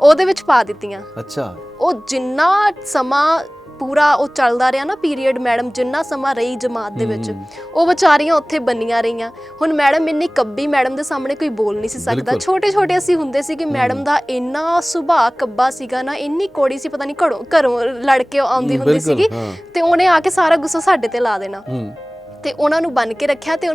ਉਹਦੇ ਵਿੱਚ ਪਾ ਦਿੱਤੀਆਂ। ਅੱਛਾ। ਉਹ ਜਿੰਨਾ ਸਮਾਂ ਪੂਰਾ ਉਹ ਚੱਲਦਾ ਰਿਹਾ ਨਾ ਪੀਰੀਅਡ ਮੈਡਮ ਜਿੰਨਾ ਸਮਾਂ ਰਹੀ ਜਮਾਤ ਦੇ ਵਿੱਚ। ਉਹ ਵਿਚਾਰੀਆਂ ਉੱਥੇ ਬੰਨੀਆਂ ਰਹੀਆਂ। ਹੁਣ ਮੈਡਮ ਇੰਨੀ ਕੱਬੀ ਮੈਡਮ ਦੇ ਸਾਹਮਣੇ ਕੋਈ ਬੋਲ ਨਹੀਂ ਸੀ ਸਕਦਾ। ਛੋਟੇ ਛੋਟੇ ਅਸੀਂ ਹੁੰਦੇ ਸੀ ਕਿ ਮੈਡਮ ਦਾ ਇੰਨਾ ਸੁਭਾਅ ਕੱਬਾ ਸੀਗਾ ਨਾ ਇੰਨੀ ਕੋੜੀ ਸੀ ਪਤਾ ਨਹੀਂ ਘਰੋਂ ਘਰੋਂ ਲੜ ਕੇ ਆਉਂਦੀ ਹੁੰਦੀ ਸੀਗੀ। ਤੇ ਉਹਨੇ ਆ ਕੇ ਸਾਰਾ ਗੁੱਸਾ ਸਾਡੇ ਤੇ ਲਾ ਦੇਣਾ। ਹੂੰ। ਤੇ ਉਹਨਾਂ ਨੂੰ ਬੰਨ ਕੇ ਰੱਖਿਆ ਤੇ ਉਹ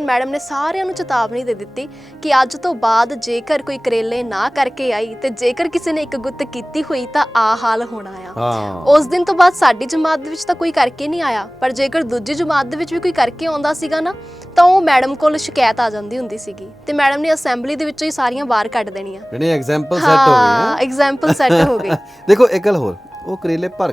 ਮੈਡਮ ਨੇ ਸਾਰਿਆਂ ਨੂੰ ਚੇਤਾਵਨੀ ਦੇ ਦਿੱਤੀ ਕਿ ਅੱਜ ਤੋਂ ਬਾਅਦ ਜੇਕਰ ਕੋਈ ਕਰੇਲੇ ਨਾ ਕਰਕੇ ਆਈ ਤੇ ਜੇਕਰ ਕਿਸੇ ਨੇ ਇੱਕ ਗੁੱਤ ਕੀਤੀ ਹੋਈ ਤਾਂ ਆ ਹਾਲ ਹੋਣਾ ਆ। ਹਾਂ। ਉਸ ਦਿਨ ਤੋਂ ਬਾਅਦ ਸਾਡੀ ਜਮਾਤ ਦੇ ਵਿੱਚ ਤਾਂ ਕੋਈ ਕਰਕੇ ਨਹੀਂ ਆਇਆ ਪਰ ਜੇਕਰ ਦੂਜੀ ਜਮਾਤ ਦੇ ਵਿੱਚ ਵੀ ਕੋਈ ਕਰਕੇ ਆਉਂਦਾ ਸੀਗਾ ਨਾ ਤਾਂ ਉਹ ਮੈਡਮ ਕੋਲ ਸ਼ਿਕਾਇਤ ਆ ਜਾਂਦੀ ਹੁੰਦੀ ਸੀਗੀ ਤੇ ਮੈਡਮ ਨੇ ਅਸੈਂਬਲੀ ਦੇ ਵਿੱਚੋਂ ਹੀ ਸਾਰੀਆਂ ਬਾਹਰ ਕੱਢ ਦੇਣੀਆਂ। ਜਿਹੜੇ ਐਗਜ਼ਾਮਪਲ ਸੈੱਟ ਹੋ ਗਏ ਹਾਂ ਐਗਜ਼ਾਮਪਲ ਸੈੱਟ ਹੋ ਗਈ। ਹੈ ਦੇਖੋ ਇੱਕ ਗੱਲ ਹੋਰ ਉਹ ਕਰੇਲੇ ਭਰ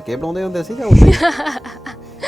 ਕੇ ਬਣਾਉਂਦੇ ਹੁੰਦੇ ਸੀ ਜਾਂ ਉਸੇ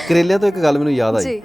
ਕਰੇਲਿਆਂ ਤੋਂ ਇੱਕ ਗੱਲ ਮੈਨੂੰ ਯਾਦ ਆਈ। ਜੀ।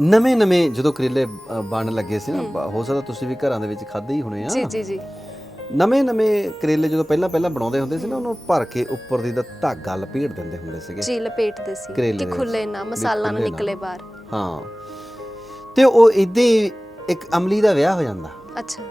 ਨਵੇਂ ਨਵੇਂ ਜਦੋਂ ਕਰੇਲੇ ਅ, ਬਣਨ ਲੱਗੇ ਸੀ ਨਾ ਬ- ਹੋ ਸਕਦਾ ਤੁਸੀਂ ਵੀ ਘਰਾਂ ਦੇ ਵਿੱਚ ਖਾਦੇ ਹੀ ਹੋਣੇ ਆ। ਜੀ ਜੀ ਜੀ। ਨਵੇਂ ਨਵੇਂ ਕਰੇਲੇ ਜਦੋਂ ਪਹਿਲਾਂ ਪਹਿਲਾਂ ਬਣਾਉਂਦੇ ਹੁੰਦੇ ਸੀ ਨਾ ਉਹਨੂੰ ਭਰ ਕੇ ਉੱਪਰ ਦੀ ਦਾ ਧਾਗਾ ਲਪੇਟ ਦਿੰਦੇ ਹੁੰਦੇ ਸੀਗੇ। ਜੀ ਲਪੇਟਦੇ ਸੀ ਕਰੇਲੇ ਕਿ ਦੇ ਵਿੱਚ। ਖੁੱਲੇ ਨਾ ਮਸਾਲਾ ਨਾ ਖੁੱਲੇ ਨਾ। ਨਿਕਲੇ ਬਾਹਰ। ਹਾਂ। ਤੇ ਉਹ ਇਦਾਂ ਹੀ ਇੱਕ ਅਮਲੀ ਦਾ ਵਿਆਹ ਹੋ ਜਾਂਦਾ। ਅੱਛਾ।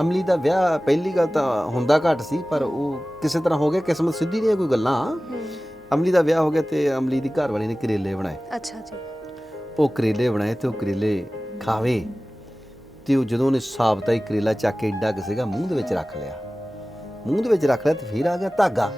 ਅਮਲੀ ਦਾ ਵਿਆਹ ਪਹਿਲੀ ਗੱਲ ਤਾਂ ਹੁੰਦਾ ਘੱਟ ਸੀ ਪਰ ਉਹ ਕਿਸੇ ਤਰ੍ਹਾਂ ਹੋ ਗਿਆ ਕਿਸਮਤ ਸਿੱਧੀ ਨਹੀਂ ਕੋਈ ਗੱਲਾਂ। ਹੂੰ। ਅਮਲੀ ਦਾ ਵਿਆਹ ਹੋ ਗਿਆ ਤੇ ਅਮਲੀ ਦੀ ਘਰ ਵਾਲੀ ਨੇ ਕਰੇਲੇ ਬਣਾਏ। ਅੱਛਾ ਜੀ। ਉਹ ਕਰੇਲੇ ਬਣਾਏ ਤੇ ਉਹ ਕਰੇਲੇ ਖਾਵੇ ਤੇ ਉਹ ਜਦੋਂ ਉਹਨੇ ਸਾਬਤਾ ਹੀ ਕਰੇਲਾ ਚੱਕ ਕੇ ਏਡਾ ਕਿ ਸੀਗਾ ਮੂੰਹ ਦੇ ਵਿੱਚ ਰੱਖ ਲਿਆ। ਮੂੰਹ ਦੇ ਵਿੱਚ ਰੱਖ ਲਿਆ ਤੇ ਫਿਰ ਆ ਗਿਆ ਧਾਗਾ।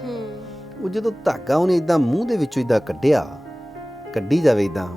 ਉਹ ਜਦੋਂ ਧਾਗਾ ਉਹਨੇ ਇਦਾਂ ਮੂੰਹ ਦੇ ਵਿੱਚੋਂ ਇਦਾਂ ਕੱਢਿਆ ਕੱਢੀ ਜਾਵੇ ਇਦਾਂ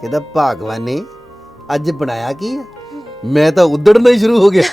ਕਹਿੰਦਾ ਭਗਵਾਨ ਨੇ ਅੱਜ ਬਣਾਇਆ ਕੀ ਮੈਂ ਤਾਂ ਉਦੜਨਾ ਹੀ ਸ਼ੁਰੂ ਹੋ ਗਿਆ।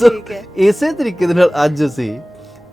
ਠੀਕ ਹੈ। ਇਸੇ ਤਰੀਕੇ ਦੇ ਨਾਲ ਅੱਜ ਅਸੀਂ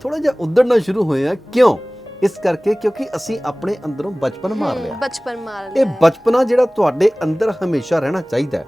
ਥੋੜਾ ਜਿਹਾ ਉਦੜਨਾ ਸ਼ੁਰੂ ਹੋਏ ਆ। ਕਿਉਂ? ਇਸ ਕਰਕੇ ਕਿਉਂਕਿ ਅਸੀਂ ਆਪਣੇ ਅੰਦਰੋਂ ਬਚਪਨ ਮਾਰ ਲਿਆ। ਬਚਪਨ ਮਾਰ ਲਿਆ। ਇਹ ਬਚਪਨਾ ਜਿਹੜਾ ਤੁਹਾਡੇ ਅੰਦਰ ਹਮੇਸ਼ਾ ਰਹਿਣਾ ਚਾਹੀਦਾ ਹੈ।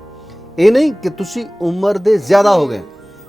ਇਹ ਨਹੀਂ ਕਿ ਤੁਸੀਂ ਉਮਰ ਦੇ ਜ਼ਿਆਦਾ ਹੋ ਗਏ।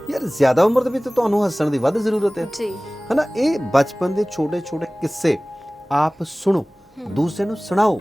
ਯਾਰ ਜ਼ਿਆਦਾ ਉਮਰ ਦੇ ਵਿੱਚ ਤੁਹਾਨੂੰ ਹੱਸਣ ਦੀ ਵੱਧ ਜ਼ਰੂਰਤ ਹੈ। ਜੀ। ਹਨਾ ਇਹ ਬਚਪਨ ਦੇ ਛੋਟੇ ਛੋਟੇ ਕਿੱਸੇ ਆਪ ਸੁਣੋ ਦੂਸਰੇ ਨੂੰ ਸੁਣਾਓ।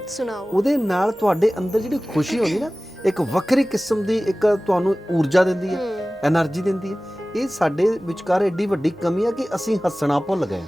ਉਹਦੇ ਨਾਲ ਤੁਹਾਡੇ ਅੰਦਰ ਜਿਹੜੀ ਖੁਸ਼ੀ ਹੋਣੀ ਨਾ ਇੱਕ ਵੱਖਰੀ ਕਿਸਮ ਦੀ ਇੱਕ ਤੁਹਾਨੂੰ ਊਰਜਾ ਦਿੰਦੀ ਹੈ એનર્ਜੀ ਦਿੰਦੀ ਹੈ। ਇਹ ਸਾਡੇ ਵਿਚਕਾਰ ਐਡੀ ਵੱਡੀ ਕਮੀ ਆ ਕਿ ਅਸੀਂ ਹੱਸਣਾ ਭੁੱਲ ਗਏ।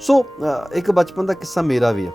ਸੋ ਇੱਕ ਬਚਪਨ ਦਾ ਕਿੱਸਾ ਮੇਰਾ ਵੀ ਹੈ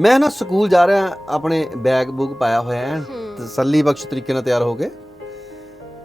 ਮੈਂ ਨਾ ਸਕੂਲ ਜਾ ਰਿਹਾ ਆਪਣੇ ਬੈਗ ਬੁੱਕ ਪਾਇਆ ਹੋਇਆ ਹੈ ਤਸੱਲੀ ਬਖਸ਼ ਤਰੀਕੇ ਨਾਲ ਤਿਆਰ ਹੋ ਕੇ।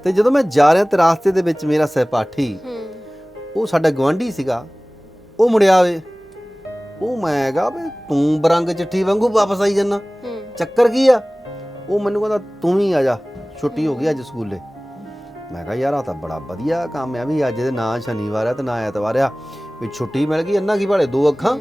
ਤੇ ਜਦੋਂ ਮੈਂ ਜਾ ਰਿਹਾ ਤੇ ਰਾਸਤੇ ਦੇ ਵਿੱਚ ਮੇਰਾ ਸਹਿਪਾਠੀ ਉਹ ਸਾਡਾ ਗਵਾਂਢੀ ਸੀਗਾ ਉਹ ਮੁੜਿਆ ਵੇ। ਉਹ ਮੈਂ ਕਹਾ ਵੀ ਤੂੰ ਬਰੰਗ ਚਿੱਠੀ ਵਾਂਗੂ ਵਾਪਸ ਆਈ ਜੰਨਾ। ਚੱਕਰ ਕੀ ਆ? ਉਹ ਮੈਨੂੰ ਕਹਿੰਦਾ ਤੂੰ ਵੀ ਆ ਜਾ ਛੁੱਟੀ ਹੋ ਗਈ ਅੱਜ ਸਕੂਲੇ। ਮੈਂ ਕਿਹਾ ਯਾਰ ਆ ਤਾਂ ਬੜਾ ਵਧੀਆ ਕੰਮ ਆ ਵੀ ਅੱਜ ਦੇ ਨਾ ਸ਼ਨੀਵਾਰ ਆ ਤੇ ਨਾ ਐਤਵਾਰ ਆ। ਵੀ ਛੁੱਟੀ ਮਿਲ ਗਈ ਇੰਨਾ ਕੀ ਭਾਲੇ ਦੋ ਅੱਖਾਂ?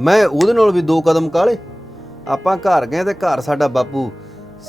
ਮੈਂ ਉਹਦੇ ਨਾਲ ਵੀ ਦੋ ਕਦਮ ਕਾਲੇ। ਆਪਾਂ ਘਰ ਗਏ ਤੇ ਘਰ ਸਾਡਾ ਬਾਪੂ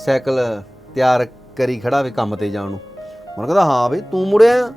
ਸਾਈਕਲ ਤਿਆਰ ਕਰੀ ਖੜਾ ਵੀ ਕੰਮ ਤੇ ਜਾਣ ਨੂੰ। ਮੈਨੂੰ ਕਹਿੰਦਾ ਹਾਂ ਵੀ ਤੂੰ ਮੁੜਿਆ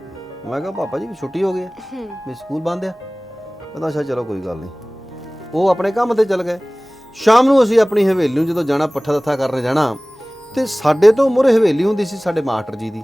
ਮੈਂ ਕਿਹਾ ਪਾਪਾ ਜੀ ਛੁੱਟੀ ਹੋ ਗਈ ਹੂੰ। ਵੀ ਸਕੂਲ ਬੰਦ ਆ। ਕਹਿੰਦਾ ਅੱਛਾ ਚਲੋ ਕੋਈ ਗੱਲ ਨਹੀਂ। ਉਹ ਆਪਣੇ ਕੰਮ ਤੇ ਚਲ ਗਏ। ਸ਼ਾਮ ਨੂੰ ਅਸੀਂ ਆਪਣੀ ਹਵੇਲੀ ਨੂੰ ਜਦੋਂ ਜਾਣਾ ਪੱਠਾ ਦੱਥਾ ਕਰਨ ਜਾਣਾ ਤੇ ਸਾਡੇ ਤੋਂ ਮੂਹਰੇ ਹਵੇਲੀ ਹੁੰਦੀ ਸੀ ਸਾਡੇ ਮਾਸਟਰ ਜੀ ਦੀ।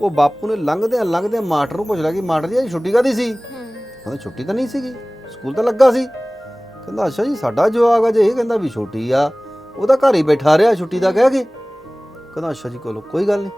ਉਹ ਬਾਪੂ ਨੇ ਲੰਘਦਿਆਂ ਲੰਘਦਿਆਂ ਮਾਸਟਰ ਨੂੰ ਪੁੱਛ ਲਿਆ ਕਿ ਮਾਸਟਰ ਜੀ ਅੱਜ ਛੁੱਟੀ ਕਾਦੀ ਸੀ? ਕਹਿੰਦਾ ਛੁੱਟੀ ਤਾਂ ਨਹੀਂ ਸੀਗੀ ਸਕੂਲ ਤਾਂ ਲੱਗਾ ਸੀ। ਕਹਿੰਦਾ ਅੱਛਾ ਜੀ ਸਾਡਾ ਜਵਾਬ ਆ ਜੇ ਇਹ ਕਹਿੰਦਾ ਵੀ ਛੁੱਟੀ ਆ ਉਹ ਤਾਂ ਘਰ ਹੀ ਬੈਠਾ ਰਿਹਾ ਛੁੱਟੀ ਦਾ ਕਹਿ ਕੇ। ਕਹਿੰਦਾ ਅੱਛਾ ਜੀ ਕੋਲ ਕੋਈ ਗੱਲ ਨਹੀਂ।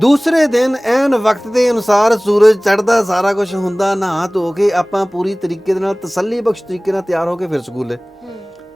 ਦੂਸਰੇ ਦਿਨ ਐਨ ਵਕਤ ਦੇ ਅਨੁਸਾਰ ਸੂਰਜ ਚੜ੍ਹਦਾ ਸਾਰਾ ਕੁਝ ਹੁੰਦਾ ਨਹਾ ਧੋ ਕੇ ਆਪਾਂ ਪੂਰੀ ਤਰੀਕੇ ਦੇ ਨਾਲ ਤਸੱਲੀ ਬਖਸ਼ ਤਰੀਕੇ ਨਾਲ ਤਿਆਰ ਹੋ ਕੇ ਫਿਰ ਸਕੂਲੇ।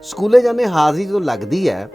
ਸਕੂਲੇ ਜਾਂਦੇ ਹਾਜ਼ਰੀ ਜਦੋਂ ਲੱਗਦੀ ਹੈ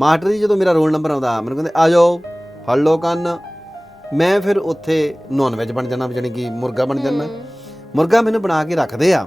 ਮਾਸਟਰ ਜੀ ਜਦੋਂ ਮੇਰਾ ਰੋਲ ਨੰਬਰ ਆਉਂਦਾ ਮੈਨੂੰ ਕਹਿੰਦੇ ਆ ਜਾਓ ਫੜ ਲਓ ਕੰਨ। ਮੈਂ ਫਿਰ ਉੱਥੇ ਨੌਨ ਵੈਜ ਬਣ ਜਾਣਾ ਜਾਣੀ ਕਿ ਮੁਰਗਾ ਬਣ ਜਾਣਾ ਮੁਰਗਾ ਮੈਨੂੰ ਬਣਾ ਕੇ ਰੱਖਦੇ ਆ।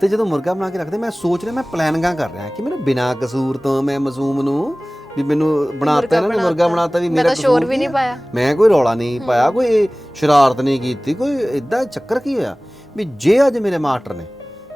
ਤੇ ਜਦੋਂ ਮੁਰਗਾ ਬਣਾ ਕੇ ਰੱਖਦੇ ਮੈਂ ਸੋਚ ਰਿਹਾ ਮੈਂ ਪਲਾਨਿੰਗਾਂ ਕਰ ਰਿਹਾ ਕਿ ਮੈਨੂੰ ਬਿਨਾਂ ਕਸੂਰ ਤੋਂ ਮੈਂ ਮਾਸੂਮ ਨੂੰ ਵੀ ਮੈਨੂੰ ਬਣਾਤਾ ਨੇ ਮੁਰਗਾ ਬਣਾਤਾ ਵੀ ਮੇਰਾ ਤਾਂ ਸ਼ੋਰ ਕਸੂਰ ਵੀ ਨਹੀਂ? ਪਾਇਆ। ਮੈਂ ਕੋਈ ਰੌਲਾ ਨਹੀਂ ਪਾਇਆ ਕੋਈ ਸ਼ਰਾਰਤ ਨਹੀਂ ਕੀਤੀ ਕੋਈ ਇਦਾਂ ਚੱਕਰ ਕੀ ਹੋਇਆ? ਵੀ ਜੇ ਅੱਜ ਮੇਰੇ ਮਾਸਟਰ ਨੇ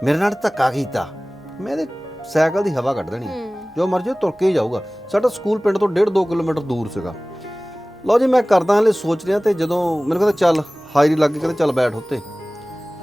ਮੇਰੇ ਨਾਲ ਧੱਕਾ ਕੀਤਾ ਮੈਂ ਇਹਦੇ ਸਾਈਕਲ ਦੀ ਹਵਾ ਕੱਢ ਦੇਣੀ ਜੋ ਮਰਜ਼ੀ ਤੁਰ ਕੇ ਜਾਊਗਾ। ਸਾਡਾ ਸਕੂਲ ਪਿੰਡ ਤੋਂ 1.5 2 ਕਿਲੋਮੀਟਰ ਦੂਰ ਸੀਗਾ। ਲਓ ਜੀ ਮੈਂ ਕਰਦਾ ਹਲੇ ਸੋਚ ਰਿਹਾ ਤੇ ਜਦੋਂ ਮੈਨੂੰ ਕਹਿੰਦਾ ਚੱਲ ਹਾਜ਼ਰੀ ਲੱਗ ਗਈ ਕਹਿੰਦਾ ਚੱਲ ਬੈਠ ਉੱਤੇ।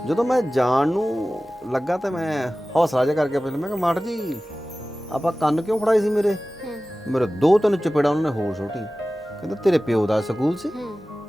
ਜਦੋਂ ਮੈਂ ਜਾਣ ਨੂੰ ਲੱਗਾ ਤੇ ਮੈਂ ਹੌਸਲਾ ਜਿਹਾ ਕਰਕੇ ਪੁੱਛਿਆ ਮੈਂ ਕਿਹਾ ਮਾਸਟਰ ਜੀ ਆਪਾਂ ਕੰਨ ਕਿਉਂ ਫੜਾਏ ਸੀ ਮੇਰੇ? ਮੇਰੇ ਦੋ ਤਿੰਨ ਚਪੇੜਾ ਉਹਨਾਂ ਨੇ ਹੋਰ ਛੋਟੀ ਕਹਿੰਦਾ ਤੇਰੇ ਪਿਓ ਦਾ ਸਕੂਲ ਸੀ।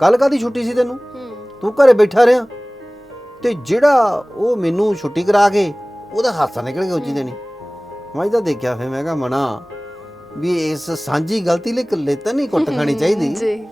ਕੱਲ ਕਾਦੀ ਛੁੱਟੀ ਸੀ ਤੈਨੂੰ? ਤੂੰ ਘਰੇ ਬੈਠਾ ਰਿਹਾ। ਤੇ ਜਿਹੜਾ ਉਹ ਮੈਨੂੰ ਛੁੱਟੀ ਕਰਾ ਕੇ ਉਹਦਾ ਹਾਸਾ ਨਿਕਲ ਗਿਆ ਉੱਚੀ ਦੇਣੀ। ਮੈਂ ਤਾਂ ਦੇਖਿਆ ਫਿਰ ਮੈਂ ਕਿਹਾ ਮਨਾ ਵੀ ਇਸ ਸਾਂਝੀ ਗਲਤੀ ਲਈ ਇਕੱਲੇ ਤਾਂ ਨਹੀਂ ਕੁੱਟ ਖਾਣੀ ਚਾਹੀਦੀ। ਜੀ।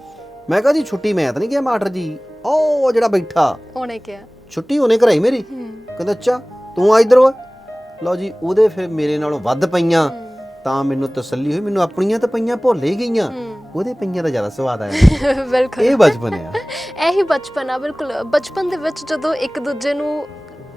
ਮੈਂ ਕਿਹਾ ਜੀ ਛੁੱਟੀ ਮੈਂ ਤਾਂ ਨਹੀਂ ਗਿਆ ਮਾਸਟਰ ਜੀ। ਉਹ ਜਿਹੜਾ ਬੈਠਾ। ਉਹਨੇ ਕਿਹਾ। ਛੁੱਟੀ ਉਹਨੇ ਕਰਾਈ ਮੇਰੀ। ਕਹਿੰਦਾ ਅੱਛਾ ਤੂੰ ਆ ਇੱਧਰ ਓਏ। ਲਓ ਜੀ ਉਹਦੇ ਫਿਰ ਮੇਰੇ ਨਾਲੋਂ ਵੱਧ ਪਈਆਂ। ਤਾਂ ਮੈਨੂੰ ਤਸੱਲੀ ਹੋਈ ਮੈਨੂੰ ਆਪਣੀਆਂ ਤਾਂ ਪਈਆਂ ਭੁੱਲ ਹੀ ਗਈਆਂ। ਉਹਦੇ ਪਈਆਂ ਦਾ ਜ਼ਿਆਦਾ ਸਵਾਦ ਆਇਆ। ਬਿਲਕੁਲ। ਇਹ ਬਚਪਨ ਆ। ਇਹੀ ਬਚਪਨ ਆ ਬਿਲਕੁਲ। ਬਚਪਨ ਦੇ ਵਿੱਚ ਜਦੋਂ ਇੱਕ ਦੂਜੇ ਨੂੰ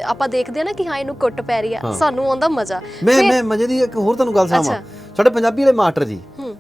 ਆਪਾਂ ਦੇਖਦੇ ਆ ਨਾ ਕਿ ਹਾਂ ਇਹਨੂੰ ਕੁੱਟ ਪੈ ਰਹੀ ਆ ਸਾਨੂੰ ਆਉਂਦਾ ਮਜ਼ਾ। ਮੈਂ ਮੈਂ ਮਜੇ ਦੀ ਇੱਕ ਹੋਰ ਤੁਹਾਨੂੰ ਗੱਲ ਸੁਣਾਵਾਂ ਸਾਡੇ ਪੰਜਾਬੀ ਵਾਲੇ ਮਾਸਟਰ ਜੀ।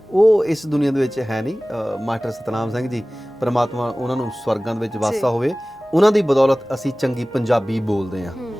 ਉਹ ਇਸ ਦੁਨੀਆ ਦੇ ਵਿੱਚ ਹੈ ਨਹੀਂ। ਮਾਸਟਰ ਸਤਨਾਮ ਸਿੰਘ ਜੀ ਪ੍ਰਮਾਤਮਾ ਉਹਨਾਂ ਨੂੰ ਸਵਰਗਾਂ ਦੇ ਵਿੱਚ ਵਾਸਾ ਹੋਵੇ। ਉਹਨਾਂ ਦੀ ਬਦੌਲਤ ਅਸੀਂ ਚੰਗੀ ਪੰਜਾਬੀ ਬੋਲਦੇ ਹੂੰ।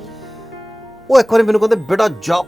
ਉਹ ਇੱਕ ਵਾਰੀ ਮੈਨੂੰ ਕਹਿੰਦੇ ਬੇਟਾ ਜਾ।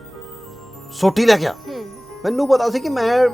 ਸੋਟੀ ਲੈ ਕੇ ਆ। ਮੈਨੂੰ ਪਤਾ ਸੀ ਕਿ ਮੈਂ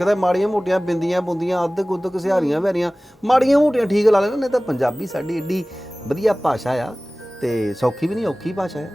ਕਦੇ ਮਾੜੀਆਂ ਮੋਟੀਆਂ ਬਿੰਦੀਆਂ ਬੁੰਦੀਆਂ ਅੱਧ ਕੁੱਦ ਸਿਹਾਰੀਆਂ ਵੈਰੀਆਂ ਮਾੜੀਆਂ ਮੋਟੀਆਂ ਠੀਕ ਲਾ ਲੈਣਾ ਨਹੀਂ ਤਾਂ ਪੰਜਾਬੀ ਸਾਡੀ ਏਡੀ ਵਧੀਆ ਭਾਸ਼ਾ ਆ ਤੇ ਸੌਖੀ ਵੀ ਨਹੀਂ ਔਖੀ ਭਾਸ਼ਾ ਆ।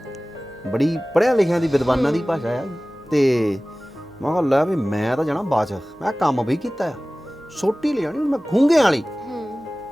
ਬੜੀ ਪੜ੍ਹਿਆ ਲਿਖਿਆ ਦੀ ਵਿਦਵਾਨਾਂ ਦੀ ਭਾਸ਼ਾ ਆ। ਤੇ ਮੈਂ ਕਿਹਾ ਲੈ ਵੀ ਮੈਂ ਤਾਂ ਜਾਣਾ ਬਾਚ ਮੈਂ ਕੰਮ ਵੀ ਕੀਤਾ ਆ। ਸੋਟੀ ਲੈ ਜਾਣੀ ਮੈਂ ਖੂੰਗੇ ਵਾਲੀ।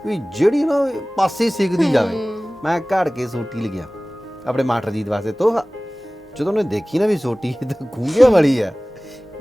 ਵੀ ਜਿਹੜੀ ਨਾ ਪਾਸੇ ਸਿੱਖਦੀ ਜਾਵੇ। ਮੈਂ ਘੜ ਕੇ ਸੋਟੀ ਲਿਆ ਆਪਣੇ ਮਾਸਟਰ ਜੀ ਦੇ ਵਾਸਤੇ। ਤੋਹਫਾ ਜਦੋਂ ਉਹਨੇ ਦੇਖੀ ਨਾ ਵੀ ਸੋਟੀ ਤਾਂ ਖੂੰਗਿਆਂ ਵਾਲੀ ਆ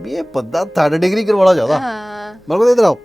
ਵੀ ਇਹ ਬੰਦਾ ਥਰਡ ਡਿਗਰੀ ਕਰਵਾਉਣਾ ਚਾਹਦਾ। ਹਾਂ। ਮੈਂ ਕਹਿੰਦਾ ਇਧਰ ਆਓ।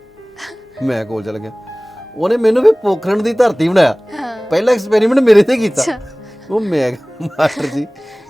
ਮੈਂ ਕੋਲ ਚਲ ਗਿਆ। ਉਹਨੇ ਮੈਨੂੰ ਵੀ ਪੋਖਰਨ ਦੀ ਧਰਤੀ ਬਣਾਇਆ। ਪਹਿਲਾ ਐਕਸਪੈਰੀਮੈਂਟ ਮੇਰੇ ਤੇ ਕੀਤਾ। ਉਹ ਮੈਂ ਮਾਸਟਰ ਜੀ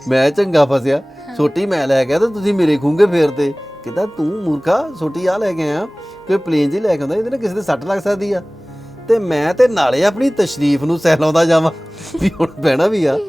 ਮੈਂ ਚੰਗਾ ਫਸਿਆ। ਸੋਟੀ ਮੈਂ ਲੈ ਗਿਆ ਤੇ ਤੁਸੀਂ ਮੇਰੇ ਖੂੰਗੇ ਫੇਰਦੇ ਕਹਿੰਦਾ ਤੂੰ ਮੂਰਖਾ ਸੋਟੀ ਆ ਲੈ ਕੇ ਆਇਆ। ਕੋਈ ਪਲੇਨ ਜੀ ਲੈ ਕੇ ਆਉਂਦਾ ਇਹਦੇ ਨਾਲ ਕਿਸੇ ਦੇ ਸੱਟ ਲੱਗ ਸਕਦੀ ਆ। ਤੇ ਮੈਂ ਤੇ ਨਾਲੇ ਆਪਣੀ ਤਸ਼ਰੀਫ ਨੂੰ ਸਹਿਲਾਉਂਦਾ ਜਾਵਾਂ। ਵੀ ਹੁਣ ਬਹਿਣਾ ਵੀ ਆ।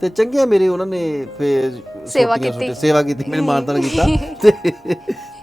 ਤੇ ਚੰਗਿਆ ਮੇਰੇ ਉਹਨਾਂ ਨੇ ਫੇਰ ਸੇਵਾ ਕੀਤੀ। ਸੇਵਾ ਕੀਤੀ ਮੇਰੇ ਮਾਨਤਨ ਕੀਤਾ। ਤੇ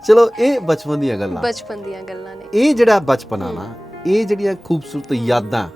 ਚਲੋ ਇਹ ਬਚਪਨ ਦੀਆਂ ਗੱਲਾਂ। ਬਚਪਨ ਦੀਆਂ ਗੱਲਾਂ ਨੇ। ਇਹ ਜਿਹੜਾ ਬਚਪਨ ਆ ਨਾ ਇਹ ਜਿਹੜੀਆਂ ਖੂਬਸੂਰਤ ਯਾਦਾਂ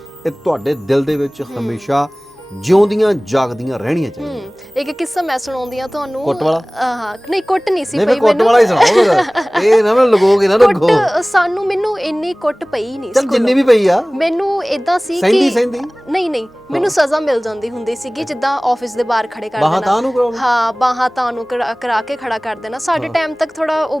ਇਹ ਤੁਹਾਡੇ ਦਿਲ ਦੇ ਵਿੱਚ ਹਮੇਸ਼ਾ ਜਿਉਂਦੀਆਂ ਜਾਗਦੀਆਂ ਰਹਿਣੀਆਂ ਚਾਹੀਦੀਆਂ। ਇੱਕ ਕਿੱਸਾ ਮੈਂ ਸੁਣਾਉਂਦੀ ਆ ਤੁਹਾਨੂੰ ਕੁੱਟ ਵਾਲਾ? ਅਹ, ਹਾਂ ਨਹੀਂ ਕੁੱਟ ਨਹੀਂ ਸੀ ਨਹੀਂ ਪਈ ਫਿਰ ਕੁੱਟ ਵਾਲਾ ਹੀ ਸੁਣਾਓ ਫਿਰ। ਇਹ ਨਾ ਮੈਂ ਲਗੋਗੇ ਨਾ ਲਗੋ ਕੁੱਟ ਸਾਨੂੰ ਮੈਨੂੰ ਇੰਨੀ ਕੁੱਟ ਪਈ ਨਹੀਂ ਚਲ ਜਿੰਨੀ ਵੀ ਪਈ ਆ। ਮੈਨੂੰ ਇਦਾਂ ਸੀ ਸਹਿੰਦੀ ਕਿ ਸਹਿੰਦੀ ਨਹੀਂ ਨਹੀਂ ਮੈਨੂੰ ਸਜ਼ਾ ਮਿਲ ਜਾਂਦੀ ਹੁੰਦੀ ਸੀਗੀ ਜਿੱਦਾਂ ਆਫਿਸ ਦੇ ਬਾਹਰ ਖੜੇ ਕਰ ਬਾਹਾਂ ਦੇਣਾ। ਤਾਂ ਨੂੰ ਕਰਾਉਣਾ? ਹਾਂ ਬਾਹਾਂ ਤਾਂ ਨੂੰ ਕਰਾ ਕਰਾ ਕੇ ਖੜਾ ਕਰ ਦੇਣਾ। ਸਾਡੇ ਟਾਈਮ ਤੱਕ ਥੋੜਾ ਉਹ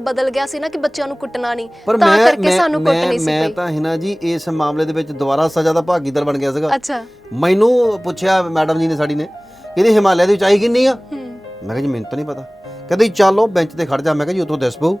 ਬਦਲ ਗਿਆ ਸੀ ਨਾ ਕਿ ਬੱਚਿਆਂ ਨੂੰ ਕੁੱਟਣਾ ਨਹੀਂ। ਪਰ ਤਾਂ ਮੈਂ ਕਰਕੇ ਮੈਂ ਸਾਨੂੰ ਕੁੱਟ ਮੈਂ ਨਹੀਂ ਸੀ ਮੈਂ ਪਈ। ਤਾਂ ਹਿਨਾ ਜੀ ਇਸ ਮਾਮਲੇ ਦੇ ਵਿੱਚ ਦੁਬਾਰਾ ਸਜ਼ਾ ਦਾ ਭਾਗੀਦਾਰ ਬਣ ਗਿਆ ਸੀਗਾ। ਅੱਛਾ। ਮੈਨੂੰ ਪੁੱਛਿਆ ਮੈਡਮ ਜੀ ਨੇ ਸਾਡੀ ਨੇ। ਕਹਿੰਦੇ ਹਿਮਾਲਿਆ ਦੀ ਉਚਾਈ ਕਿੰਨੀ ਆ? ਮੈਂ ਕਿਹਾ ਜੀ ਮੈਨੂੰ ਤਾਂ ਨਹੀਂ ਪਤਾ। ਕਹਿੰਦੇ ਚੱਲੋ ਬੈਂਚ ਤੇ ਖੜ ਜਾ। ਮੈਂ ਕਿਹਾ ਜੀ ਉੱਥੋਂ ਦਿਸ ਪਊ।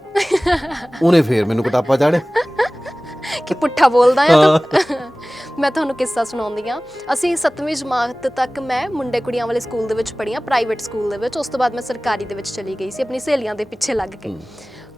ਉਹਨੇ ਫੇਰ ਮੈਨੂੰ ਕਟਾਪਾ ਚਾੜਿਆ ਕਿ ਪੁੱਠਾ ਬੋਲਦਾ ਆ ਤੂੰ। ਮੈਂ ਤੁਹਾਨੂੰ ਕਿੱਸਾ ਸੁਣਾਉਂਦੀ ਆ। ਅਸੀਂ 7ਵੀਂ ਜਮਾਤ ਤੱਕ ਮੈਂ ਮੁੰਡੇ ਕੁੜੀਆਂ ਵਾਲੇ ਸਕੂਲ ਦੇ ਵਿੱਚ ਪੜ੍ਹੀ ਆ ਪ੍ਰਾਈਵੇਟ ਸਕੂਲ ਦੇ ਵਿੱਚ। ਉਸ ਤੋਂ ਬਾਅਦ ਮੈਂ ਸਰਕਾਰੀ ਦੇ ਵਿੱਚ ਚਲੀ ਗਈ ਸੀ ਆਪਣੀ ਸਹੇਲੀਆਂ ਦੇ ਪਿੱਛੇ ਲੱਗ ਕੇ।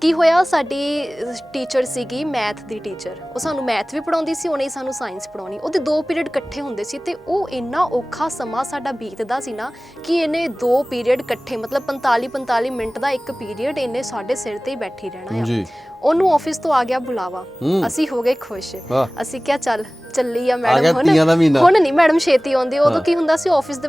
ਕੀ ਹੋਇਆ ਸਾਡੀ ਟੀਚਰ ਸੀਗੀ ਮੈਥ ਦੀ ਟੀਚਰ ਉਹ ਸਾਨੂੰ ਮੈਥ ਵੀ ਪੜਾਉਂਦੀ ਸੀ ਉਹਨੇ ਹੀ ਸਾਨੂੰ ਸਾਇੰਸ ਪੜਾਉਣੀ ਉਹਦੇ ਦੋ ਪੀਰੀਅਡ ਇਕੱਠੇ ਹੁੰਦੇ ਸੀ ਤੇ ਉਹ ਇੰਨਾ ਔਖਾ ਸਮਾਂ ਸਾਡਾ ਬੀਤਦਾ ਸੀ ਨਾ ਕਿ ਇਹਨੇ ਦੋ ਪੀਰੀਅਡ ਇਕੱਠੇ ਮਤਲਬ 45 45 ਮਿੰਟ ਦਾ ਇੱਕ ਪੀਰੀਅਡ ਇਹਨੇ ਸਾਡੇ ਸਿਰ ਤੇ ਹੀ ਬੈਠੀ ਰਹਿਣਾ ਆ। ਜੀ। ਉਹਨੂੰ ਆਫਿਸ ਤੋਂ ਆ ਗਿਆ ਬੁਲਾਵਾ। ਅਸੀਂ ਹੋ ਗਏ ਖੁਸ਼। ਅਸੀਂ ਕਿਹਾ ਚੱਲ ਚੱਲੀ ਆ ਗਿਆ ਮੈਡਮ ਤੀਆਂ ਦਾ ਮਹੀਨਾ। ਹੁਣ ਨਹੀਂ ਮੈਡਮ ਛੇਤੀ ਆਉਂਦੀ। ਉਦੋਂ ਕੀ ਹੁੰਦਾ ਸੀ ਆਫਿਸ ਦੇ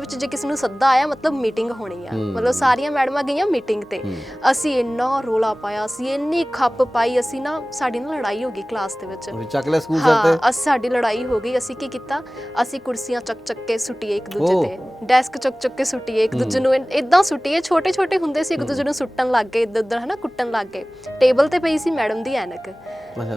ਵਿੱਚ ਜੇ ਕਿਸੇ ਨੂੰ ਸੱਦਾ ਆਇਆ ਮਤਲਬ ਮੀਟਿੰਗ ਹੋਣੀ ਆ। ਮਤਲਬ ਸਾਰੀਆਂ ਮੈਡਮਾਂ ਗਈਆਂ ਮੀਟਿੰਗ ਤੇ। ਅਸੀਂ ਇੰਨਾ ਰੋਲਾ ਪਾਇਆ ਅਸੀਂ ਇੰਨੀ ਖੱਪ ਪਾਈ ਅਸੀਂ ਨਾ ਸਾਡੀ ਨਾ ਲੜਾਈ ਹੋ ਗਈ ਕਲਾਸ ਦੇ ਵਿੱਚ। ਵੀ ਚੱਕ ਲੈ ਸਕੂਲ ਸਿਰ ਤੇ ਹਾਂ ਅਸੀਂ ਸਾਡੀ ਲੜਾਈ ਹੋ ਗਈ। ਅਸੀਂ ਕੀ ਕੀਤਾ? ਅਸੀਂ ਕੁਰਸੀਆਂ ਚੱਕ ਚੱਕ ਕੇ ਸੁੱਟੀਏ ਇੱਕ ਦੂਜੇ ਓਹ। ਤੇ ਡੈਸਕ ਚੁੱਕ ਚੁੱਕ ਕੇ ਸੁੱਟੀਏ ਇੱਕ ਦੂਜੇ ਨੂੰ। ਇਦਾਂ ਸੁੱਟੀਏ ਛੋਟੇ ਛੋਟੇ ਹੁੰਦੇ ਸੀ ਇੱਕ ਦੂਜੇ ਨੂੰ ਸੁੱਟਣ ਲੱਗ ਗਏ ਇੱਧਰ ਉੱਧਰ ਹਨਾ ਕੁੱਟਣ ਲੱਗ ਗਏ। ਟੇਬਲ ਤੇ ਪਈ ਸੀ ਮੈਡਮ ਦੀ ਐਨਕ।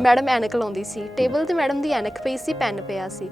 ਮੈਡਮ ਐਨਕ ਲਾਉਂਦੀ ਸੀ। ਟੇਬਲ ਤੇ ਮੈਡਮ ਦੀ ਐਨਕ ਪਈ ਸੀ ਪੈਨ ਪਿਆ ਸੀ।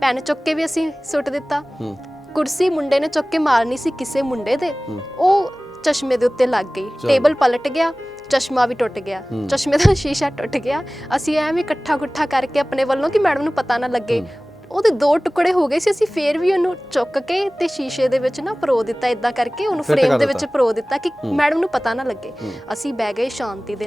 ਪੈਨ ਚੁੱਕ ਕੇ ਵੀ ਅਸੀਂ ਸੁੱਟ ਦਿੱਤਾ। ਹੂੰ। ਕੁਰਸੀ ਮੁੰਡੇ ਨੇ ਚੁੱਕ ਕੇ ਮਾਰਨੀ ਸੀ ਕਿਸੇ ਮੁੰਡੇ ਦੇ। ਉਹ ਚਸ਼ਮੇ ਦੇ ਉੱਤੇ ਲੱਗ ਗਈ। ਟੇਬਲ ਪਲਟ ਗਿਆ ਚਸ਼ਮਾ ਵੀ ਟੁੱਟ ਗਿਆ। ਚਸ਼ਮੇ ਦਾ ਸ਼ੀਸ਼ਾ ਟੁੱਟ ਗਿਆ। ਅਸੀਂ ਐਵੇਂ ਇਕੱਠਾ ਗੁੱਠਾ ਕਰਕੇ ਆਪਣੇ ਵੱਲੋਂ ਕਿ ਮੈਡਮ ਨੂੰ ਪਤਾ ਨਾ ਲੱਗੇ। ਉਹਦੇ ਦੋ ਟੁਕੜੇ ਹੋ ਗਏ ਸੀ। ਅਸੀਂ ਫੇਰ ਵੀ ਉਹਨੂੰ ਚੁੱਕ ਕੇ ਤੇ ਸ਼ੀਸ਼ੇ ਦੇ ਵਿੱਚ ਨਾ ਪਰੋ ਦਿੱਤਾ ਇਦਾਂ ਕਰਕੇ ਉਹਨੂੰ Fit ਫਰੇਮ ਕਰ ਦੇ ਵਿੱਚ ਦਿੱਤਾ। ਪਰੋ ਦਿੱਤਾ ਕਿ ਮੈਡਮ ਨੂੰ ਪਤਾ ਨਾ ਲੱਗੇ। ਅਸੀਂ ਬਹਿ ਗਏ ਸ਼ਾਂਤੀ ਦੇ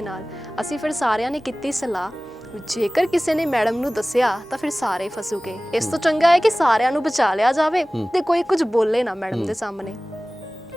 ਨਾਲ। ਅਸੀਂ ਫਿਰ ਸਾਰਿਆਂ ਨੇ ਕੀਤੀ ਸਲਾਹ। ਜੇਕਰ ਕਿਸੇ ਨੇ ਮੈਡਮ ਨੂੰ ਦੱਸਿਆ ਤਾਂ ਫਿਰ ਸਾਰੇ ਫਸੂਗੇ। ਇਸ ਤੋਂ ਚੰਗਾ ਹੈ ਕਿ ਸਾਰਿਆਂ ਨੂੰ ਬਚਾ ਲਿਆ ਜਾਵੇ ਤੇ ਕੋਈ ਕੁਝ ਬੋਲੇ ਨਾ ਮੈਡਮ ਦੇ ਸਾਹਮਣੇ।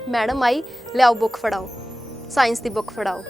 ਮੈਡਮ ਆਈ ਲਿਆਓ ਬੁੱਕ ਫੜਾਓ। ਸਾਇੰਸ ਦੀ ਬੁੱਕ ਫੜਾਓ।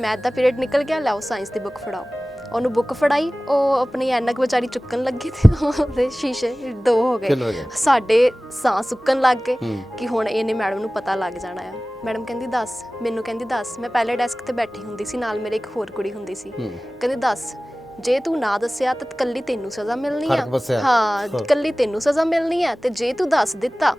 ਮੈਥ ਦਾ ਪੀਰੀਅਡ ਨਿਕਲ ਗਿਆ ਲਿਆਓ ਸਾਇੰਸ ਦੀ ਬੁੱਕ ਫੜਾਓ। ਉਹਨੂੰ ਬੁੱਕ ਫੜਾਈ ਉਹ ਆਪਣੀ ਐਨਕ ਵਿਚਾਰੀ ਚੁੱਕਣ ਲੱਗੀ ਤੇ ਉਹਦੇ ਸ਼ੀਸ਼ੇ ਦੋ ਹੋ ਗਏ। ਸਾਡੇ ਸਾਹ ਸੁੱਕਣ ਲੱਗ ਗਏ। ਕਿ ਹੁਣ ਇਹਨੇ ਮੈਡਮ ਨੂੰ ਪਤਾ ਲੱਗ ਜਾਣਾ ਆ। ਮੈਡਮ ਕਹਿੰਦੀ ਦੱਸ ਮੈਨੂੰ ਕਹਿੰਦੀ ਦੱਸ ਮੈਂ ਪਹਿਲੇ ਡੈਸਕ ਤੇ ਬੈਠੀ ਹੁੰਦੀ ਸੀ ਨਾਲ ਮੇਰੇ ਇੱਕ ਹੋਰ ਕੁੜੀ ਹੁੰਦੀ ਸੀ। ਕਹਿੰਦੀ ਦੱਸ ਜੇ ਤੂੰ ਨਾ ਦੱਸਿਆ ਤਾਂ ਕੱਲੀ ਤੈਨੂੰ ਸਜ਼ਾ ਮਿਲਣੀ ਫ਼ਰਕ ਆ ਵਸਿਆ। ਹਾਂ। ਕੱਲੀ ਤੈਨੂੰ ਸਜ਼ਾ ਮਿਲਣੀ ਆ ਤੇ ਜੇ ਤੂੰ ਦੱਸ ਦਿੱਤਾ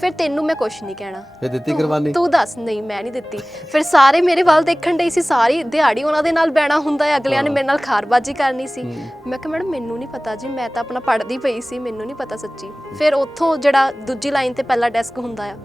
ਫਿਰ ਤੈਨੂੰ ਮੈਂ ਕੁਝ ਨਹੀਂ ਕਹਿਣਾ। ਇਹ ਦਿੱਤੀ ਕੁਰਬਾਨੀ? ਤੂੰ ਦੱਸ ਨਹੀਂ ਮੈਂ ਨਹੀਂ ਦਿੱਤੀ। ਫਿਰ ਸਾਰੇ ਮੇਰੇ ਵੱਲ ਦੇਖਣ ਡਈ ਸੀ ਸਾਰੀ ਦਿਹਾੜੀ ਉਹਨਾਂ ਦੇ ਨਾਲ ਬੈਣਾ ਹੁੰਦਾ ਹੈ ਅਗਲਿਆਂ ਨੇ ਮੇਰੇ ਨਾਲ ਖਾਰਬਾਜੀ ਕਰਨੀ ਸੀ। ਮੈਂ ਕਿਹਾ ਮੈਡਮ ਮੈਨੂੰ ਨਹੀਂ ਪਤਾ ਜੀ ਮੈਂ ਤਾਂ ਆਪਣਾ ਪੜ੍ਹਦੀ ਪਈ ਸੀ ਮੈਨੂੰ ਨਹੀਂ ਪਤਾ ਸੱਚੀ। ਫਿਰ ਉੱਥੋਂ ਜਿਹੜਾ ਦੂਜੀ ਲਾਈਨ ਤੇ ਪਹਿਲਾ ਡੈਸਕ ਹੁੰਦਾ ਆ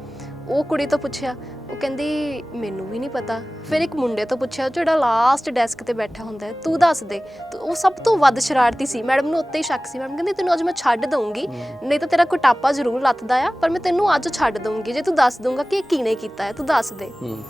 ਉਹ ਕੁੜੀ ਤੋਂ ਪੁੱਛਿਆ ਉਹ ਕਹਿੰਦੀ ਮੈਨੂੰ ਵੀ ਨਹੀਂ ਪਤਾ। ਫਿਰ ਇੱਕ ਮੁੰਡੇ ਤੋਂ ਪੁੱਛਿਆ ਜਿਹੜਾ ਲਾਸਟ ਡੈਸਕ ਤੇ ਬੈਠਾ ਹੁੰਦਾ ਹੈ ਤੂੰ ਦੱਸ ਦੇ। ਤੇ ਉਹ ਸਭ ਤੋਂ ਵੱਧ ਸ਼ਰਾਰਤੀ ਸੀ। ਮੈਡਮ ਨੂੰ ਉੱਤੇ ਹੀ ਸ਼ੱਕ ਸੀ। ਮੈਡਮ ਕਹਿੰਦੀ ਤੈਨੂੰ ਅੱਜ ਮੈਂ ਛੱਡ ਦਊਂਗੀ। ਨਹੀਂ ਤਾਂ ਤੇਰਾ ਕੁਟਾਪਾ ਜ਼ਰੂਰ ਲੱਥਦਾ ਆ ਪਰ ਮੈਂ ਤੈਨੂੰ ਅੱਜ ਛੱਡ ਦਊਂਗੀ। ਜੇ ਤੂੰ ਦੱਸ ਦਊਂਗਾ ਕਿ ਇਹ ਕਿਹਨੇ ਕੀਤਾ ਹੈ ਤੂੰ ਦੱਸ ਦੇ। ਹੂੰ।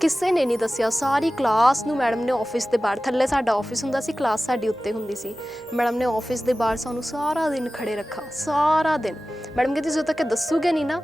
ਕਿਸੇ ਨੇ ਨਹੀਂ ਦੱਸਿਆ। ਸਾਰੀ ਕਲਾਸ ਨੂੰ ਮੈਡਮ ਨੇ ਆਫਿਸ ਦੇ ਬਾਹਰ ਥੱਲੇ ਸਾਡਾ ਆਫਿਸ ਹੁੰਦਾ ਸੀ ਕਲਾਸ ਸਾਡੀ ਉੱਤੇ ਹੁੰਦੀ ਸੀ। ਮੈਡਮ ਨੇ ਆਫਿਸ ਦੇ ਬਾਹਰ ਸਾਨੂੰ ਸਾਰਾ ਦਿਨ ਖੜੇ ਰੱਖਾ ਸਾਰਾ ਦਿਨ। ਮੈਡਮ ਕਹਿੰਦੀ ਜਦੋਂ ਤੱਕ ਇਹ ਦੱਸੂਗੇ ਨਹੀਂ ਨਾ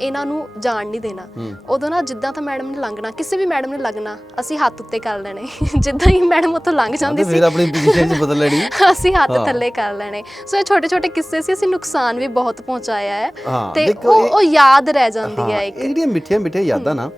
ਇਹਨਾਂ ਨੂੰ ਜਾਣ ਨਹੀਂ ਦੇਣਾ। ਉਦੋਂ ਨਾ ਜਿੱਦਾਂ ਤਾਂ ਮੈਡਮ ਨੇ ਲੰਘਣਾ ਕਿਸੇ ਵੀ ਮੈਡਮ ਨੇ ਲੱਗਣਾ ਅਸੀਂ ਹੱਥ ਉੱਤੇ ਕਰ ਲੈਣੇ। ਜਿੱਦਾਂ ਹੀ ਮੈਡਮ ਉੱਥੋਂ ਲੰਘ ਜਾਂਦੀ ਸੀ ਫਿਰ ਆਪਣੀ ਪੋਜੀਸ਼ਨ 'ਚ ਬਦਲ ਲੈਣੀ। ਅਸੀਂ ਹੱਥ। ਥੱਲੇ ਕਰ ਲੈਣੇ। ਸੋ ਇਹ ਛੋਟੇ ਛੋਟੇ ਕਿੱਸੇ ਸੀ ਅਸੀਂ ਨੁਕਸਾਨ ਵੀ ਬਹੁਤ ਪਹੁੰਚਾਇਆ ਹੈ। ਤੇ ਉਹ ਉਹ ਯਾਦ ਰਹਿ ਜਾਂਦੀ ਹਾਂ, ਇੱਕ। ਜਿਹੜੀਆਂ ਮਿੱਠੀਆਂ ਮਿੱਠੀਆਂ ਯਾਦਾਂ ਨਾ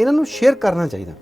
ਇਹਨਾਂ ਨੂੰ ਸ਼ੇਅਰ ਕਰਨਾ ਚਾਹੀਦਾ।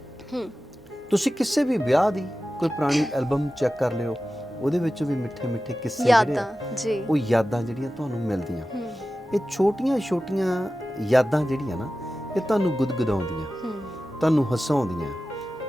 ਤੁਸੀਂ ਕਿਸੇ ਵੀ ਵਿਆਹ ਦੀ ਕੋਈ ਪੁਰਾਣੀ ਐਲਬਮ ਚੈੱਕ ਕਰ ਲਿਓ ਉਹਦੇ ਵਿੱਚ ਵੀ ਮਿੱਠੇ ਮਿੱਠੇ ਕਿੱਸੇ ਜਿਹੜੇ ਆ, ਯਾਦਾਂ ਜੀ। ਉਹ ਯਾਦਾਂ ਜਿਹੜੀਆਂ ਤੁਹਾਨੂੰ ਮਿਲਦੀਆਂ। ਹੂੰ। ਇਹ ਛੋਟੀਆਂ ਛੋਟੀਆਂ ਯਾਦਾਂ ਜਿਹੜੀਆਂ ਨਾ ਇਹ ਤੁਹਾਨੂੰ ਗੁਦਗੁਦਾਉਂਦੀਆਂ ਤੁਹਾਨੂੰ ਹਸਾਉਂਦੀਆਂ।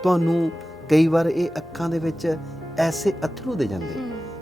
ਤੁਹਾਨੂੰ ਕਈ ਵਾਰ ਇਹ ਅੱਖਾਂ ਦੇ ਵਿੱਚ ਐਸੇ ਅਥਰੂ ਦੇ ਜਾਂਦੇ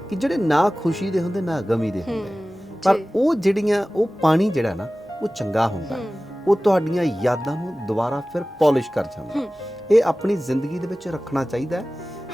ਕਿ ਜਿਹੜੇ ਨਾ ਖੁਸ਼ੀ ਦੇ ਹੁੰਦੇ ਨਾ ਗਮੀ ਦੇ ਹੁੰਦੇ। ਪਰ ਉਹ ਜਿਹੜੀਆਂ ਉਹ ਪਾਣੀ ਜਿਹੜਾ ਨਾ ਉਹ ਚੰਗਾ ਹੁੰਦਾ। ਉਹ ਤੁਹਾਡੀਆਂ ਯਾਦਾਂ ਨੂੰ ਦੁਬਾਰਾ ਫਿਰ ਪਾਲਿਸ਼ ਕਰ ਜਾਂਦਾ। ਇਹ ਆਪਣੀ ਜ਼ਿੰਦਗੀ ਦੇ ਵਿੱਚ ਰੱਖਣਾ ਚਾਹੀਦਾ ਹੈ।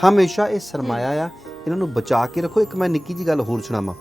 ਹਮੇਸ਼ਾ ਇਹ ਸਰਮਾਇਆ ਆ। ਇਹਨਾਂ ਨੂੰ ਬਚਾ ਕੇ ਰੱਖੋ। ਇੱਕ ਮੈਂ ਨਿੱਕੀ ਜੀ ਗੱਲ ਹੋਰ ਸੁਣਾਵਾਂ।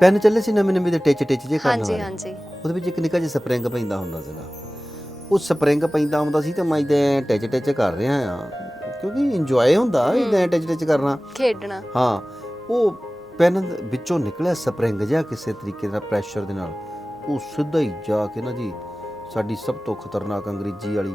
ਪੈਨ ਚੱਲੇ ਸੀ ਨਵੇਂ ਨਵੇਂ ਦੇ ਟਿਚ ਟਿਚ ਜੇ ਕਰਨ ਹਾਂਜੀ ਵਾਲੇ। ਹਾਂਜੀ। ਉਹਦੇ ਵਿੱਚ ਇੱਕ ਨਿੱਕਾ ਜਿਹਾ ਸਪਰਿੰਗ ਪੈਂਦਾ ਹੁੰਦਾ ਸੀਗਾ। ਉਹ ਸਪਰਿੰਗ ਪੈਂਦਾ ਹੁੰਦਾ ਸੀ ਤੇ ਮੈਂ ਇਦਾਂ ਟਿਚ ਟਿਚ ਕਰ ਰਿਹਾ ਆ। ਕਿਉਂਕਿ ਇੰਜੋਏ ਹੁੰਦਾ ਇਦਾਂ ਟਿਚ ਟਿਚ ਕਰਨਾ। ਖੇਡਣਾ। ਹਾਂ ਉਹ ਪੈਨ ਵਿੱਚੋਂ ਨਿਕਲਿਆ ਸਪਰਿੰਗ ਜਿਹਾ ਕਿਸੇ ਤਰੀਕੇ ਦਾ ਪ੍ਰੈਸ਼ਰ ਦੇ ਨਾਲ। ਉਹ ਸਿੱਧਾ ਹੀ ਜਾ ਕੇ ਨਾ ਜੀ ਸਾਡੀ ਸਭ ਤੋਂ ਖਤਰਨਾਕ ਅੰਗਰੇਜ਼ੀ ਵਾਲੀ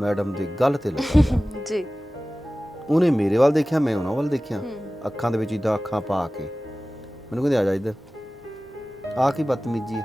ਮੈਡਮ ਦੇ ਗੱਲ ਤੇ ਲੱਗਾ ਗਿਆ। ਜੀ। ਉਹਨੇ ਮੇਰੇ ਵੱਲ ਦੇਖਿਆ ਮੈਂ ਉਹਨਾਂ ਵੱਲ ਦੇਖਿਆ। ਅੱਖਾਂ ਦੇ ਵਿੱਚ ਇਦਾਂ ਅੱਖਾਂ ਪਾ ਕੇ। ਮੈਨੂੰ ਕਹਿੰਦੇ ਆ ਜਾ ਇੱਧਰ। ਆ ਕੀ ਬਦਤਮੀਜੀ ਹੈ?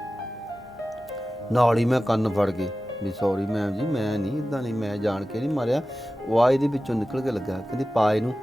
ਨਾਲ ਹੀ ਮੈਂ ਕੰਨ ਫੜ ਕੇ ਵੀ ਸੌਰੀ ਮੈਮ ਜੀ ਮੈਂ ਨਹੀਂ ਇਦਾਂ ਨਹੀਂ ਮੈਂ ਜਾਣ ਕੇ ਨਹੀਂ ਮਾਰਿਆ। ਉਹ ਆ ਇਹਦੇ ਵਿੱਚੋਂ ਨਿਕਲ ਕੇ ਲੱਗਾ। ਕਹਿੰਦੀ ਪਾ ਇਹਨੂੰ।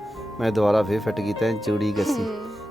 ਮੈਂ ਦੁਬਾਰਾ ਫੇਰ ਫਿੱਟ ਕੀਤਾ ਚੂੜੀ ਕੱਸੀ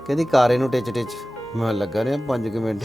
ਕਹਿੰਦੀ ਕਾਰ ਇਹਨੂੰ ਟਿਚ ਟਿਚ। ਮੈਂ ਲੱਗਾ ਰਿਹਾ 5 ਮਿੰਟ।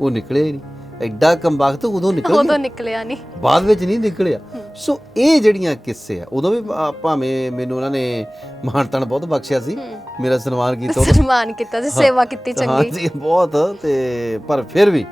ਉਹ ਨਿਕਲਿਆ ਹੀ ਨਹੀਂ। ਐਡਾ ਕੰਬਾਖਤ ਉਦੋਂ ਨਿਕਲ ਉਦੋਂ ਨਿਕਲਿਆ ਨਹੀਂ। ਬਾਅਦ ਵਿੱਚ ਨਹੀਂ ਨਿਕਲਿਆ। ਸੋ ਇਹ ਜਿਹੜੀਆਂ ਕਿੱਸੇ ਆ ਉਦੋਂ ਵੀ ਭਾਵੇਂ ਮੈਨੂੰ ਉਹਨਾਂ ਨੇ ਮਾਨਤਾਨ ਬਹੁਤ ਬਖਸ਼ਿਆ ਸੀ ਮੇਰਾ ਸਨਮਾਨ ਕੀਤਾ ਉਦੋਂ। ਸਨਮਾਨ ਕੀਤਾ ਸੀ ਸੇਵਾ ਕੀਤੀ ਚੰਗੀ। ਹਾਂਜੀ ਬਹੁਤ ਤੇ ਪਰ ਫਿਰ ਵੀ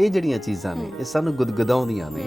ਇਹ ਜਿਹੜੀਆਂ ਚੀਜ਼ਾਂ ਨੇ ਇਹ ਸਾਨੂੰ ਗੁਦਗੁਦਾਉਂਦੀਆਂ ਨੇ।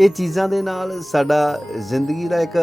ਇਹ ਚੀਜ਼ਾਂ ਦੇ ਨਾਲ ਸਾਡਾ ਜ਼ਿੰਦਗੀ ਦਾ ਇੱਕ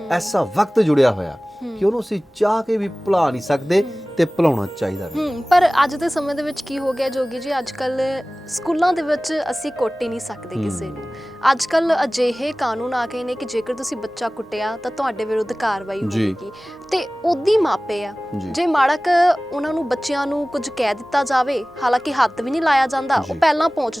ਐਸਾ ਵਕਤ ਜੁੜਿਆ ਹੋਇਆ ਕਿ ਉਹਨੂੰ ਅਸੀਂ ਚਾਹ ਕੇ ਵੀ ਭੁਲਾ ਨਹੀਂ ਸਕਦੇ। ਤੇ ਭੁਲਾਉਣਾ ਚਾਹੀਦਾ ਵੀ ਹੂੰ ਪਰ ਅੱਜ ਦੇ ਸਮੇਂ ਦੇ ਵਿੱਚ ਕੀ ਹੋ ਗਿਆ ਜੋਗੀ ਜੀ? ਅੱਜ ਕੱਲ ਸਕੂਲਾਂ ਦੇ ਵਿੱਚ ਅਸੀਂ ਕੁੱਟ ਹੀ ਨਹੀਂ ਸਕਦੇ ਕਿਸੇ ਨੂੰ। ਅੱਜ ਕੱਲ ਅਜਿਹੇ ਕਾਨੂੰਨ ਆ ਗਏ ਨੇ ਕਿ ਜੇਕਰ ਤੁਸੀਂ ਬੱਚਾ ਕੁੱਟਿਆ ਤਾਂ ਤੁਹਾਡੇ ਵਿਰੁੱਧ ਕਾਰਵਾਈ ਜੀ। ਹੋਵੇਗੀ। ਤੇ ਉਦੀ ਮਾਪੇ ਆ ਜੀ। ਜੇ ਮਾੜਕ ਉਹਨਾਂ ਨੂੰ ਬੱਚਿਆਂ ਨੂੰ ਕੁਝ ਕਹਿ ਦਿੱਤਾ ਜਾਵੇ ਹਾਲਾਂਕਿ ਹੱਥ ਵੀ ਨਹੀਂ ਲਾਇਆ ਜਾਂਦਾ ਉਹ ਜੀ। ਪਹਿਲਾਂ ਪਹੁੰਚ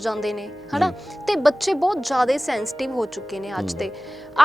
ਜਾਂਦੇ ਨੇ ਹਨਾ? ਤੇ ਬੱਚੇ ਬਹੁਤ ਜ਼ਿਆਦਾ ਸੈਂਸਿਟਿਵ ਹੋ ਚੁੱਕੇ ਨੇ ਅੱਜ ਤੇ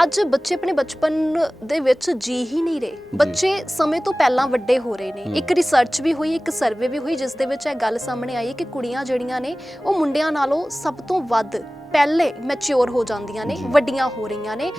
ਅੱਜ ਬੱਚੇ ਆਪਣੇ ਬਚਪਨ ਦੇ ਵਿੱਚ ਜੀ ਹੀ ਨਹੀਂ ਰਹੇ। ਬੱਚੇ ਸਮੇਂ ਤੋਂ ਪਹਿਲਾਂ ਵੱਡੇ ਹੋ ਰਹੇ ਨੇ। ਇੱਕ ਰਿਸਰਚ ਵੀ ਹੋਈ ਇੱਕ ਸਰਵੇ ਵੀ ਹੋਈ ਜਿਸ ਦੇ ਵਿੱਚ ਇਹ ਗੱਲ ਸਾਹਮਣੇ ਆਈ ਕਿ ਕੁੜੀਆਂ ਜਿਹੜੀਆਂ ਨੇ ਉਹ ਮੁੰਡਿਆਂ ਨਾਲੋਂ ਸਭ ਤੋਂ ਵੱਧ ਪਹਿਲੇ ਮੈਚੁਰ ਹੋ ਜਾਂਦੀਆਂ ਨੇ ਵੱਡੀਆਂ ਹੋ ਰਹੀਆਂ ਨੇ।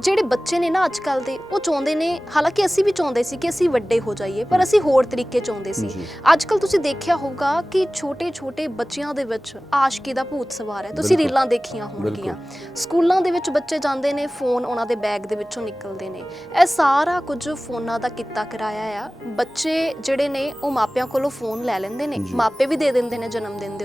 ਜਿਹੜੇ ਬੱਚੇ ਨੇ ਨਾ ਅੱਜ ਕੱਲ ਦੇ ਉਹ ਚਾਹੁੰਦੇ ਨੇ ਹਾਲਾਂਕਿ ਅਸੀਂ ਵੀ ਚਾਹੁੰਦੇ ਸੀ ਕਿ ਅਸੀਂ ਵੱਡੇ ਹੋ ਜਾਈਏ ਪਰ ਅਸੀਂ ਹੋਰ ਤਰੀਕੇ ਚਾਹੁੰਦੇ ਸੀ। ਅੱਜ ਕੱਲ ਤੁਸੀਂ ਦੇਖਿਆ ਹੋਊਗਾ ਕਿ ਛੋਟੇ ਛੋਟੇ ਬੱਚਿਆਂ ਦੇ ਵਿੱਚ ਆਸ਼ਕੀ ਦਾ ਭੂਤ ਸਵਾਰ ਹੈ। ਤੁਸੀਂ। ਰੀਲਾਂ ਦੇਖੀਆਂ ਹੋਣਗੀਆਂ। ਸਕੂਲਾਂ ਦੇ ਵਿੱਚ ਬੱਚੇ ਜਾਂਦੇ ਨੇ ਫੋਨ ਉਹਨਾਂ ਦੇ ਬੈਗ ਦੇ ਵਿੱਚੋਂ ਨਿਕਲਦੇ ਨੇ। ਇਹ ਸਾਰਾ ਕੁਝ ਫੋਨਾਂ ਦਾ ਕੀਤਾ ਕਰਾਇਆ ਆ। ਬੱਚੇ ਜਿਹੜੇ ਨੇ ਉਹ ਮਾਪਿਆਂ ਕੋਲੋਂ ਫੋਨ ਲੈ ਲੈਂਦੇ ਨੇ। ਮਾਪੇ ਵੀ ਦੇ ਦਿੰਦੇ ਨੇ ਜਨਮ ਦਿਨ ਦੇ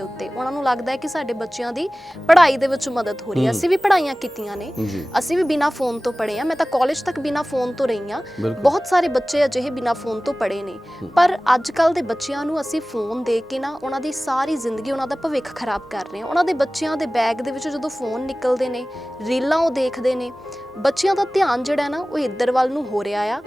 ਉੱਤੇ। ਉਹਨਾਂ ਨੂੰ ਲੱਗਦਾ ਹੈ ਕਿ ਸਾਡੇ ਬੱਚਿਆਂ ਦੀ ਪੜ੍ਹਾਈ ਦੇ ਵਿੱਚ ਮਦਦ ਹੋ ਰਹੀ ਹੈ। ਅਸੀਂ ਵੀ ਪੜ੍ਹਾਈਆਂ ਕੀਤੀਆਂ ਨੇ। ਅਸੀਂ ਵੀ ਬਿਨਾ ਫੋਨ ਤੋਂ ਪੜ੍ਹੇ ਆ। ਮੈਂ ਤਾਂ ਕਾਲਜ ਤੱਕ ਬਿਨਾ ਫੋਨ ਤੋਂ ਰਹੀ ਆ। ਬਹੁਤ ਸਾਰੇ ਬੱਚੇ ਅਜਿਹੇ ਬਿਨਾ ਫੋਨ ਤੋਂ ਪੜ੍ਹੇ ਨੇ। ਪਰ ਅੱਜ ਕੱਲ ਦੇ ਬੱਚਿਆਂ ਨੂੰ ਅਸੀਂ ਫੋਨ ਦੇ ਕੇ ਨਾ ਉਹਨਾਂ ਦੀ ਸਾਰੀ ਜ਼ਿੰਦਗੀ ਉਹਨਾਂ ਦਾ ਭਵਿੱਖ ਖਰਾਬ ਕਰ ਰਹੇ ਹਾਂ। ਉਹਨਾਂ ਦੇ ਬੱਚਿਆਂ ਦੇ ਬੈਗ ਦੇ ਵਿੱਚ ਜਦੋਂ ਫੋਨ ਨਿਕਲਦੇ ਨੇ ਰੀਲਾਂ ਉਹ ਦੇਖਦੇ ਨੇ ਬੱਚਿਆਂ ਦਾ ਧਿਆਨ ਜਿਹੜਾ ਨਾ ਉਹ ਇੱਧਰ ਵੱਲ ਨੂੰ ਹੋ ਰਿਹਾ ਆ।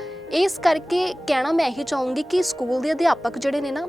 ਇਸ ਕਰਕੇ ਕਹਿਣਾ ਮੈਂ ਇਹੀ ਚਾਹੂੰਗੀ ਕਿ ਸਕੂਲ ਦੇ ਅਧਿਆਪਕ ਜਿਹੜੇ ਨੇ ਨਾ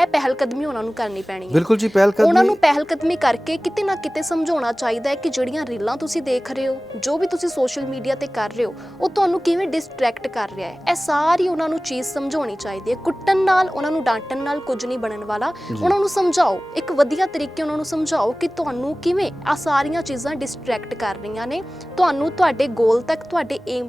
ਇਹ ਪਹਿਲ ਕਦਮੀ ਉਹਨਾਂ ਨੂੰ ਕਰਨੀ ਪੈਣੀ ਹੈ। ਬਿਲਕੁਲ ਜੀ ਪਹਿਲ ਉਹਨਾਂ ਕਦਮੀ ਨੂੰ ਪਹਿਲ ਕਦਮੀ ਕਰਕੇ ਕਿਤੇ ਨਾ ਕਿਤੇ ਸਮਝਾਉਣਾ ਚਾਹੀਦਾ ਹੈ ਕਿ ਜਿਹੜੀਆਂ ਰੀਲਾਂ ਤੁਸੀਂ ਦੇਖ ਰਹੇ ਹੋ ਜੋ ਵੀ ਤੁਸੀਂ ਸੋਸ਼ਲ ਮੀਡੀਆ ਤੇ ਕਰ ਰਹੇ ਹੋ ਉਹ ਤੁਹਾਨੂੰ ਕਿਵੇਂ ਡਿਸਟਰੈਕਟ ਕਰ ਰਿਹਾ ਹੈ। ਇਹ ਸਾਰੀ ਉਹਨਾਂ ਨੂੰ ਚੀਜ਼ ਸਮਝਾਉਣੀ ਚਾਹੀਦੀ ਹੈ। ਕੁੱਟਣ ਨਾਲ ਉਹਨਾਂ ਨੂੰ ਡਾਂਟਣ ਨਾਲ ਕੁਝ ਨਹੀਂ ਬਣਨ ਵਾਲਾ। ਉਹਨਾਂ ਨੂੰ ਸਮਝਾਓ। ਇੱਕ ਵਧੀਆ ਤਰੀਕੇ ਉਹਨਾਂ ਨੂੰ ਸਮਝਾਓ ਕਿ ਤੁਹਾਨੂੰ ਕਿਵੇਂ ਆ ਸਾਰੀਆਂ ਚੀਜ਼ਾਂ ਡਿਸਟਰੈਕਟ ਕਰ ਰਹੀਆਂ ਨੇ। ਤੁਹਾਨੂੰ ਤੁਹਾਡੇ ਗੋਲ ਤੱਕ ਤੁਹਾਡੇ ਏਮ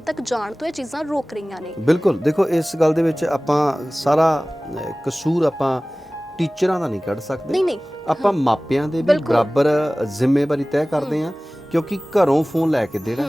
ਤੱਕ ਜਾਣ ਤੋਂ ਇਹ ਚੀਜ਼ਾਂ ਰੋਕ ਰਹੀਆਂ ਨੇ। ਬਿਲਕੁਲ। ਦੇਖੋ ਇਸ ਗੱਲ ਦੇ ਵਿੱਚ ਆਪਾਂ ਸਾਰਾ ਕਸੂਰ ਆਪਾਂ ਟੀਚਰਾਂ ਦਾ ਨਹੀਂ ਕੱਢ ਸਕਦੇ। ਨਹੀਂ ਨਹੀਂ। ਆਪਾਂ ਮਾਪਿਆਂ ਦੇ ਵੀ। ਬਰਾਬਰ ਜ਼ਿੰਮੇਵਾਰੀ ਤੈਅ ਕਰਦੇ ਆ ਕਿਉਂਕਿ ਘਰੋਂ ਫੋਨ ਲੈ ਕੇ ਦੇਣਾ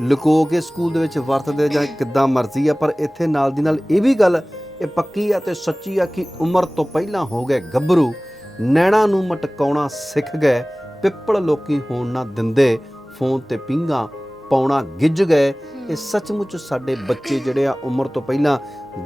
ਲੁਕੋ ਕੇ ਸਕੂਲ ਦੇ ਵਿੱਚ ਵਰਤਦੇ ਜਾਂ ਕਿੱਦਾਂ ਮਰਜ਼ੀ ਆ ਪਰ ਇੱਥੇ ਨਾਲ ਦੀ ਨਾਲ ਇਹ ਵੀ ਗੱਲ ਇਹ ਪੱਕੀ ਆ ਤੇ ਸੱਚੀ ਆ ਕਿ ਉਮਰ ਤੋਂ ਪਹਿਲਾਂ ਹੋ ਗਏ ਗੱਭਰੂ ਨੈਣਾ ਨੂੰ ਮਟਕਾਉਣਾ ਸਿੱਖ ਗਏ ਪਿੱਪਲ ਲੋਕੀ ਹੋਣ ਨਾ ਦਿੰਦੇ ਫੋਨ ਤੇ ਪਿੰਗਾ ਪਾਉਣਾ ਗਿੱਜ ਗਏ। ਇਹ ਸੱਚਮੁੱਚ ਸਾਡੇ ਬੱਚੇ ਜਿਹੜੇ ਆ ਉਮਰ ਤੋਂ ਪਹਿਲਾਂ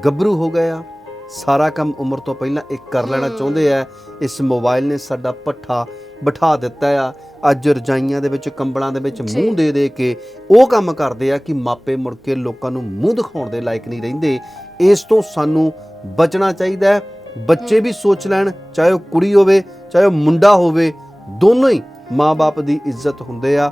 ਗੱਭਰੂ ਹੋ ਗਏ ਆ। ਸਾਰਾ ਕੰਮ ਉਮਰ ਤੋਂ ਪਹਿਲਾਂ ਇਹ ਕਰ ਲੈਣਾ ਚਾਹੁੰਦੇ ਆ। ਇਸ ਮੋਬਾਈਲ ਨੇ ਸਾਡਾ ਪੱਠਾ ਬਿਠਾ ਦਿੱਤਾ ਆ। ਅੱਜ ਰਜਾਈਆਂ ਦੇ ਵਿੱਚ ਕੰਬਲਾਂ ਦੇ ਵਿੱਚ। ਮੂੰਹ ਦੇ ਦੇ ਕੇ ਉਹ ਕੰਮ ਕਰਦੇ ਆ ਕਿ ਮਾਪੇ ਮੁੜ ਕੇ ਲੋਕਾਂ ਨੂੰ ਮੂੰਹ ਦਿਖਾਉਣ ਦੇ ਲਾਇਕ ਨਹੀਂ ਰਹਿੰਦੇ। ਇਸ ਤੋਂ ਸਾਨੂੰ ਬਚਣਾ ਚਾਹੀਦਾ ਹੈ। ਬੱਚੇ ਵੀ ਸੋਚ ਲੈਣ ਚਾਹੇ ਉਹ ਕੁੜੀ ਹੋਵੇ ਚਾਹੇ ਉਹ ਮੁੰਡਾ ਹੋਵੇ ਦੋਨੋਂ ਹੀ ਮਾਪੇ ਦੀ ਇੱਜ਼ਤ ਹੁੰਦੇ ਆ।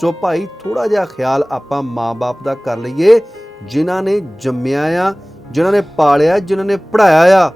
ਸੋ ਭਾਈ ਥੋੜਾ ਜਿਹਾ ਖਿਆਲ ਆਪਾਂ ਮਾਪੇ ਦਾ ਕਰ ਲਈਏ ਜਿਨ੍ਹਾਂ ਨੇ ਜੰਮਿਆ ਆ। ਜਿਨ੍ਹਾਂ ਨੇ ਪਾਲਿਆ ਜਿਨ੍ਹਾਂ ਨੇ ਪੜਾਇਆ ਆ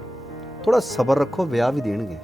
ਥੋੜਾ ਸਬਰ ਰੱਖੋ ਵਿਆਹ ਵੀ ਦੇਣਗੇ।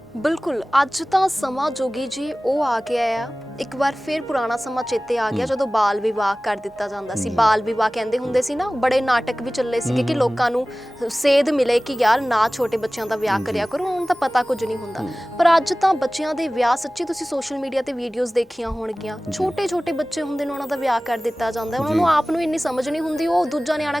ਬਿਲਕੁਲ ਅੱਜ ਤਾਂ ਸਮਾਂ ਜੋਗੀ ਜੀ ਉਹ ਆ ਗਿਆ ਆ ਇੱਕ ਵਾਰ ਫਿਰ ਪੁਰਾਣਾ ਸਮਾਂ ਚੇਤੇ ਆ ਗਿਆ ਜਦੋਂ ਬਾਲ ਵਿਵਾਹ ਕਰ ਦਿੱਤਾ ਜਾਂਦਾ ਸੀ। ਬਾਲ ਵਿਵਾਹ ਕਹਿੰਦੇ ਹੁੰਦੇ ਸੀ ਨਾ ਬੜੇ ਨਾਟਕ ਵੀ ਚੱਲੇ ਸੀਗੇ ਕਿ ਲੋਕਾਂ ਨੂੰ ਸੇਧ ਮਿਲੇ ਕਿ ਯਾਰ ਨਾ ਛੋਟੇ ਬੱਚਿਆਂ ਦਾ ਵਿਆਹ ਕਰਿਆ ਕਰੋ ਉਹਨਾਂ ਨੂੰ ਤਾਂ ਪਤਾ ਕੁਝ ਨਹੀਂ ਹੁੰਦਾ। ਪਰ ਅੱਜ ਤਾਂ ਬੱਚਿਆਂ ਦੇ ਵਿਆਹ ਸੱਚੀ ਤੁਸੀਂ ਸੋਸ਼ਲ ਮੀਡੀਆ ਤੇ ਵੀਡੀਓਜ਼ ਦੇਖੀਆਂ ਹੋਣਗੀਆਂ। ਛੋਟੇ ਛੋਟੇ ਬੱਚੇ ਹੁੰਦੇ ਨੇ ਉਹਨਾਂ ਦਾ ਵਿਆਹ ਕਰ ਦਿੱਤਾ ਜਾਂਦਾ। ਉਹਨਾਂ ਨੂੰ ਆਪ ਨੂੰ ਇੰਨੀ ਸਮਝ ਨਹੀਂ ਹੁੰਦੀ ਉਹ ਦੂਜਾ ਨਿਆਣਾ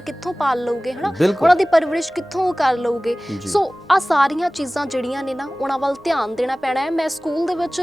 ਕਿੱਥੋਂ ਪਾਲ ਲਊਗੇ ਹਨਾ। ਉਹਨਾਂ ਦੀ ਪਰਵਰਿਸ਼ ਕਿੱਥੋਂ ਕਰ ਲਊਗੇ। ਸੋ ਆ ਸਾਰੀਆਂ ਚੀਜ਼ਾਂ ਜਿਹੜੀਆਂ ਨੇ ਨਾ ਉਹਨਾਂ ਵੱਲ ਧਿਆਨ ਦੇਣਾ ਪੈਣਾ ਹੈ। ਮੈਂ ਸਕੂਲ ਦੇ ਵਿੱਚ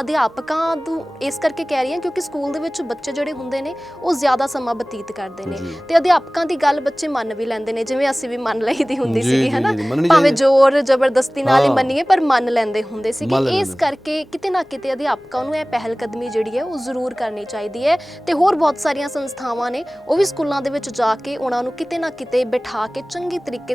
ਅਧਿਆਪਕਾਂ ਨੂੰ ਇਸ ਕਰਕੇ ਕਹਿ ਰਹੀ ਹਾਂ ਕਿਉਂਕਿ ਸਕੂਲ ਦੇ ਵਿੱਚ ਬੱਚੇ ਜਿਹੜੇ ਹੁੰਦੇ ਨੇ ਉਹ ਜ਼ਿਆਦਾ ਸਮਾਂ ਬਤੀਤ ਕਰਦੇ ਨੇ। ਤੇ ਅਧਿਆਪਕਾਂ ਦੀ ਗੱਲ ਬੱਚੇ ਮੰਨ ਵੀ ਲੈਂਦੇ ਨੇ ਜਿਵੇਂ ਅਸੀਂ ਵੀ ਮੰਨ ਲਈਦੀ ਹੁੰਦੀ ਸੀਗੀ ਹਨਾ? ਭਾਵੇਂ ਜ਼ੋਰ ਜ਼ਬਰਦਸਤੀ ਨਾਲ ਹੀ। ਮੰਨੀਏ ਪਰ ਮੰਨ ਲੈਂਦੇ ਹੁੰਦੇ ਸੀਗੇ। ਇਸ। ਕਰਕੇ ਕਿਤੇ ਨਾ ਕਿਤੇ ਅਧਿਆਪਕਾਂ ਨੂੰ ਇਹ ਪਹਿਲ ਕਦਮੀ ਜਿਹੜੀ ਹੈ ਉਹ ਜ਼ਰੂਰ ਕਰਨੀ ਚਾਹੀਦੀ ਹੈ। ਤੇ ਹੋਰ ਬਹੁਤ ਸਾਰੀਆਂ ਸੰਸਥਾਵਾਂ ਨੇ ਉਹ ਵੀ ਸਕੂਲਾਂ ਦੇ ਵਿੱਚ ਜਾ ਕੇ ਉਹਨਾਂ ਨੂੰ ਕਿਤੇ ਨਾ ਕਿਤੇ ਬਿਠਾ ਕੇ ਚੰਗੇ ਤਰੀਕੇ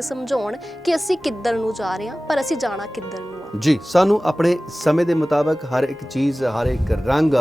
ਸਮਝਾਉਣ ਕਿ ਅਸੀਂ ਕਿੱਧਰ ਨੂੰ ਜਾ ਰਹੇ ਹਾਂ ਪਰ ਅਸੀਂ ਜਾਣਾ ਕਿੱਧਰ ਨੂੰ ਆ। ਜੀ। ਸਾਨੂੰ ਆਪਣੇ ਸਮੇਂ ਦੇ ਮੁਤਾਬਕ ਹਰ ਇੱਕ ਚੀਜ਼, ਹਰ ਇੱਕ ਰੰਗ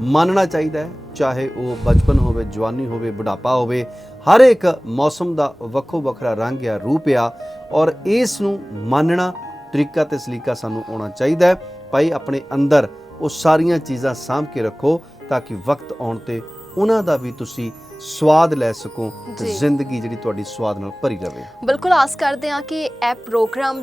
ਮੰਨਣਾ ਚਾਹੀਦਾ ਹੈ, ਚਾਹੇ ਉਹ ਬਚਪਨ ਹੋਵੇ, ਜਵਾਨੀ ਹੋਵੇ, ਬੁਢਾਪਾ ਹੋਵੇ, ਹਰ ਇੱਕ ਮੌਸਮ ਦਾ ਵੱਖੋ ਵੱਖਰਾ ਰੰਗ ਆ ਰੂਪ ਆ ਔਰ ਇਸ ਨੂੰ ਮੰਨਣਾ ਤਰੀਕਾ ਤੇ ਸਲੀਕਾ ਸਾਨੂੰ ਆਉਣਾ ਚਾਹੀਦਾ ਹੈ। ਭਾਈ, ਆਪਣੇ ਅੰਦਰ ਉਹ ਸਾਰੀਆਂ ਚੀਜ਼ਾਂ ਸਾਂਭ ਕੇ ਰੱਖੋ ਤਾਂ ਕਿ ਵਕਤ ਆਉਣ ਤੇ ਉਹਨਾਂ ਦਾ ਵੀ ਤੁਸੀਂ ਸਵਾਦ ਲੈ ਸਕੋ। ਜ਼ਿੰਦਗੀ ਜਿਹੜੀ ਤੁਹਾਡੀ ਸਵਾਦ ਨਾਲ ਭਰੀ ਰਵੇ ਬਿਲਕੁਲ ਆਸ ਕਰਦੇ ਹਾਂ ਕਿ ਇਹ ਪ੍ਰੋਗਰਾਮ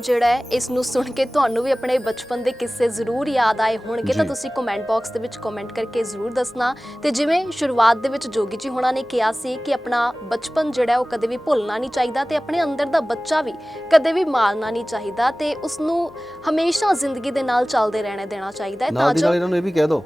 ਜਿਹੜਾ ਹੈ ਇਸ ਨੂੰ ਸੁਣ ਕੇ ਤੁਹਾਨੂੰ ਵੀ ਆਪਣੇ ਬਚਪਨ ਦੇ ਕਿੱਸੇ ਜ਼ਰੂਰ ਯਾਦ ਆਏ ਹੋਣਗੇ ਤਾਂ। ਤੁਸੀਂ ਕਮੈਂਟ ਬਾਕਸ ਦੇ ਵਿੱਚ ਕਮੈਂਟ ਕਰਕੇ ਜ਼ਰੂਰ ਦੱਸਣਾ ਤੇ ਜਿਵੇਂ ਸ਼ੁਰੂਆਤ ਦੇ ਵਿੱਚ ਜੋਗੀ ਜੀ ਹੋਣਾ ਨੇ ਕਿਹਾ ਸੀ ਕਿ ਆਪਣਾ ਬਚਪਨ ਜਿਹੜਾ ਉਹ ਕਦੇ ਵੀ ਭੁੱਲਣਾ ਨਹੀਂ ਚਾਹੀਦਾ ਤੇ ਆਪਣੇ ਅੰਦਰ ਦਾ ਬੱਚਾ ਵੀ ਕਦੇ ਵੀ ਮਾਰਨਾ ਨਹੀਂ ਚਾਹੀਦਾ ਤੇ ਉਸ ਨੂੰ ਹਮੇਸ਼ਾ ਜ਼ਿੰਦਗੀ ਦੇ ਨਾਲ ਚੱਲਦੇ ਰਹਿਣੇ ਦੇਣਾ ਚਾਹੀਦਾ ਹੈ ਤਾਂ ਜੋ ਨਾਲ ਇਹਨਾਂ ਨੂੰ ਇਹ ਵੀ ਕਹਿ ਦਿਓ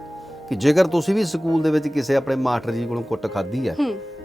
ਕਿ ਜੇਕਰ ਤੁਸੀਂ ਵੀ ਸਕੂਲ ਦੇ ਵਿੱਚ ਕਿਸੇ ਆਪਣੇ ਮਾਸਟਰ ਜੀ ਕੋਲੋਂ ਕੁੱਟ ਖਾਧੀ ਹੈ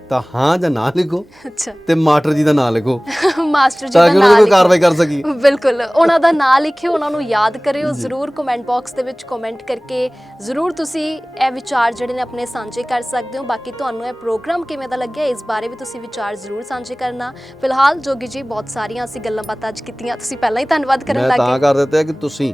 ਤਾਂ ਹਾਂ ਜਾਂ ਨਾ ਲਿਖੋ। ਅੱਛਾ। ਤੇ ਮਾਸਟਰ ਜੀ ਦਾ ਨਾਂ ਲਿਖੋ। ਮਾਸਟਰ ਜੀ ਤਾਂ ਦਾ ਕਿ ਉਹਨਾਂ ਨਾਮ ਕੋਈ ਕਾਰਵਾਈ ਕਰ ਸਕੀ। ਬਿਲਕੁਲ। ਉਹਨਾਂ ਦਾ ਨਾਂ ਲਿਖਿਓ ਉਹਨਾਂ ਨੂੰ ਯਾਦ ਕਰਿਓ। ਜ਼ਰੂਰ ਕਮੈਂਟ ਬਾਕਸ ਦੇ ਵਿੱਚ ਕਮੈਂਟ ਕਰਕੇ ਜ਼ਰੂਰ ਤੁਸੀਂ ਇਹ ਵਿਚਾਰ ਜਿਹੜੇ ਨੇ ਆਪਣੇ ਸਾਂਝੇ ਕਰ ਸਕਦੇ ਹੋ। ਬਾਕੀ ਤੁਹਾਨੂੰ ਇਹ ਪ੍ਰੋਗਰਾਮ ਕਿਵੇਂ ਦਾ ਲੱਗਿਆ ਇਸ ਬਾਰੇ ਵੀ ਤੁਸੀਂ ਵਿਚਾਰ ਜ਼ਰੂਰ ਸਾਂਝੇ ਕਰਨਾ। ਫਿਲਹਾਲ ਜੋਗੀ ਜੀ ਬਹੁਤ ਸਾਰੀਆਂ ਅਸੀਂ ਗੱਲਾਂ ਬਾਤਾਂ ਅੱਜ ਕੀਤੀਆਂ। ਤੁਸੀਂ ਪਹਿਲਾਂ ਹੀ ਧੰਨਵਾਦ ਕਰਨ ਮੈਂ ਲੱਗ ਤਾਂ ਗਏ। ਕਰ ਦਿੱਤਾ ਕਿ ਤੁਸੀਂ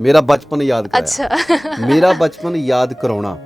ਮੇਰਾ ਬਚਪਨ ਯਾਦ ਕਰਾਇਆ। ਅੱਛਾ। ਮੇਰਾ ਬਚਪਨ ਯਾਦ ਕਰਾਉਣਾ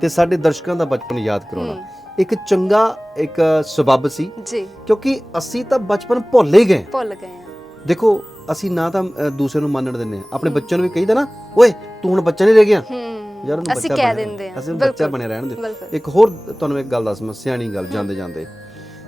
ਤੇ ਸਾਡੇ ਦਰਸ਼ਕਾਂ ਦਾ ਬਚਪਨ ਯਾਦ ਕਰਾਉਣਾ। ਇੱਕ ਚੰਗਾ ਇੱਕ ਸਬੱਬ ਸੀ। ਜੀ। ਕਿਉਂਕਿ ਅਸੀਂ ਤਾਂ ਬਚਪਨ ਭੁੱਲ ਹੀ ਗਏ। ਭੁੱਲ ਗਏ ਹਾਂ। ਦੇਖੋ ਅਸੀਂ ਨਾ ਤਾਂ ਦੂਸਰੇ ਨੂੰ ਮੰਨਣ ਦਿੰਦੇ ਹਾਂ। ਆਪਣੇ ਬੱਚਿਆਂ ਨੂੰ ਵੀ ਕਹੀਦਾ ਨਾ ਓਏ ਤੂੰ ਹੁਣ ਬੱਚਾ ਨਹੀਂ ਰਹਿ ਗਿਆ? ਹੂੰ। ਯਾਰ ਉਹਨੂੰ ਅਸੀਂ ਬੱਚਾ ਕਹਿ ਦਿੰਦੇ ਹਾਂ। ਅਸੀਂ ਬੱਚਾ ਬਣਿਆ ਰਹਿਣ ਬਿਲਕੁਲ। ਇੱਕ ਹੋਰ ਤੁਹਾਨੂੰ ਇੱਕ ਗੱਲ ਦੱਸਵਾਂ ਸਿਆਣੀ ਗੱਲ ਜਾਂਦੇ ਜਾਂਦੇ।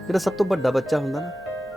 ਜਿਹੜਾ ਸਭ ਤੋਂ ਵੱਡਾ ਬੱਚਾ ਹੁੰਦਾ ਨਾ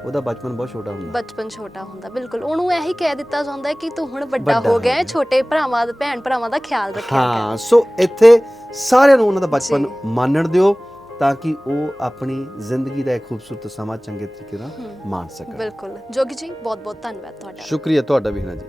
ਉਹਦਾ ਬਚਪਨ ਬਹੁਤ ਛੋਟਾ ਹੁੰਦਾ। ਬਚਪਨ ਛੋਟਾ ਹੁੰਦਾ ਬਿਲਕੁਲ। ਉਹਨੂੰ ਇਹੀ ਕਹਿ ਦਿੱਤਾ ਜਾਂਦਾ ਹੈ ਕਿ ਤੂੰ ਹੁਣ ਵੱਡਾ ਹੋ ਗਿਆ ਹੈ। ਛੋਟੇ ਭਰਾਵਾਂ ਦਾ ਭੈਣ ਭਰਾਵਾਂ ਦਾ ਖਿਆਲ ਰੱਖਿਆ ਹਾਂ ਸੋ ਇੱਥੇ ਸਾਰਿਆਂ ਨੂੰ ਉਹਨਾਂ ਦਾ ਬਚਪਨ। ਮਾਣਨ ਦਿਓ। ਤਾਂ ਕਿ ਉਹ ਆਪਣੀ ਜ਼ਿੰਦਗੀ ਦਾ ਇੱਕ ਖੂਬਸੂਰਤ ਸਮਾਂ ਚੰਗੇ ਤਰੀਕੇ ਨਾਲ ਮਾਣ ਸਕਣ। ਬਿਲਕੁਲ। ਜੋਗੀ ਜੀ ਬਹੁਤ ਬਹੁਤ ਧੰਨਵਾਦ ਤੁਹਾਡਾ। ਸ਼ੁਕਰੀਆ ਤੁਹਾਡਾ ਵੀ ਹਨਾ ਜੀ।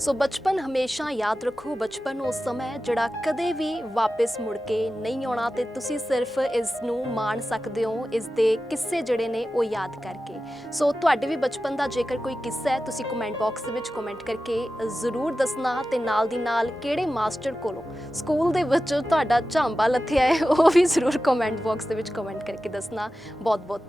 ਸੋ ਬਚਪਨ ਹਮੇਸ਼ਾ ਯਾਦ ਰੱਖੋ। ਬਚਪਨ ਉਹ ਸਮਾਂ ਹੈ ਜਿਹੜਾ ਕਦੇ ਵੀ ਵਾਪਸ ਮੁੜ ਕੇ ਨਹੀਂ ਆਉਣਾ ਤੇ ਤੁਸੀਂ ਸਿਰਫ ਇਸ ਨੂੰ ਮਾਣ ਸਕਦੇ ਹੋ, ਇਸ ਦੇ ਕਿੱਸੇ ਜਿਹੜੇ ਨੇ ਉਹ ਯਾਦ ਕਰਕੇ। ਸੋ ਤੁਹਾਡੇ ਵੀ ਬਚਪਨ ਦਾ ਜੇਕਰ ਕੋਈ ਕਿੱਸਾ ਹੈ, ਤੁਸੀਂ ਕਮੈਂਟ ਬਾਕਸ ਦੇ ਵਿੱਚ ਕਮੈਂਟ ਕਰਕੇ ਜ਼ਰੂਰ ਦੱਸਣਾ ਤੇ ਨਾਲ ਦੀ ਨਾਲ ਕਿਹੜੇ ਮਾਸਟਰ ਕੋਲੋਂ ਸਕੂਲ ਦੇ ਵਿੱਚ ਤੁਹਾਡਾ ਝਾਂਬਾ ਲੱਥਿਆ ਹੈ, ਉਹ ਵੀ ਜ਼ਰੂਰ ਕਮੈਂਟ ਬਾਕਸ ਦੇ ਵਿੱਚ ਕਮੈਂਟ ਕਰਕੇ ਦੱਸਣਾ। ਬਹੁਤ ਬਹੁਤ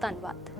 ਧੰਨਵਾਦ।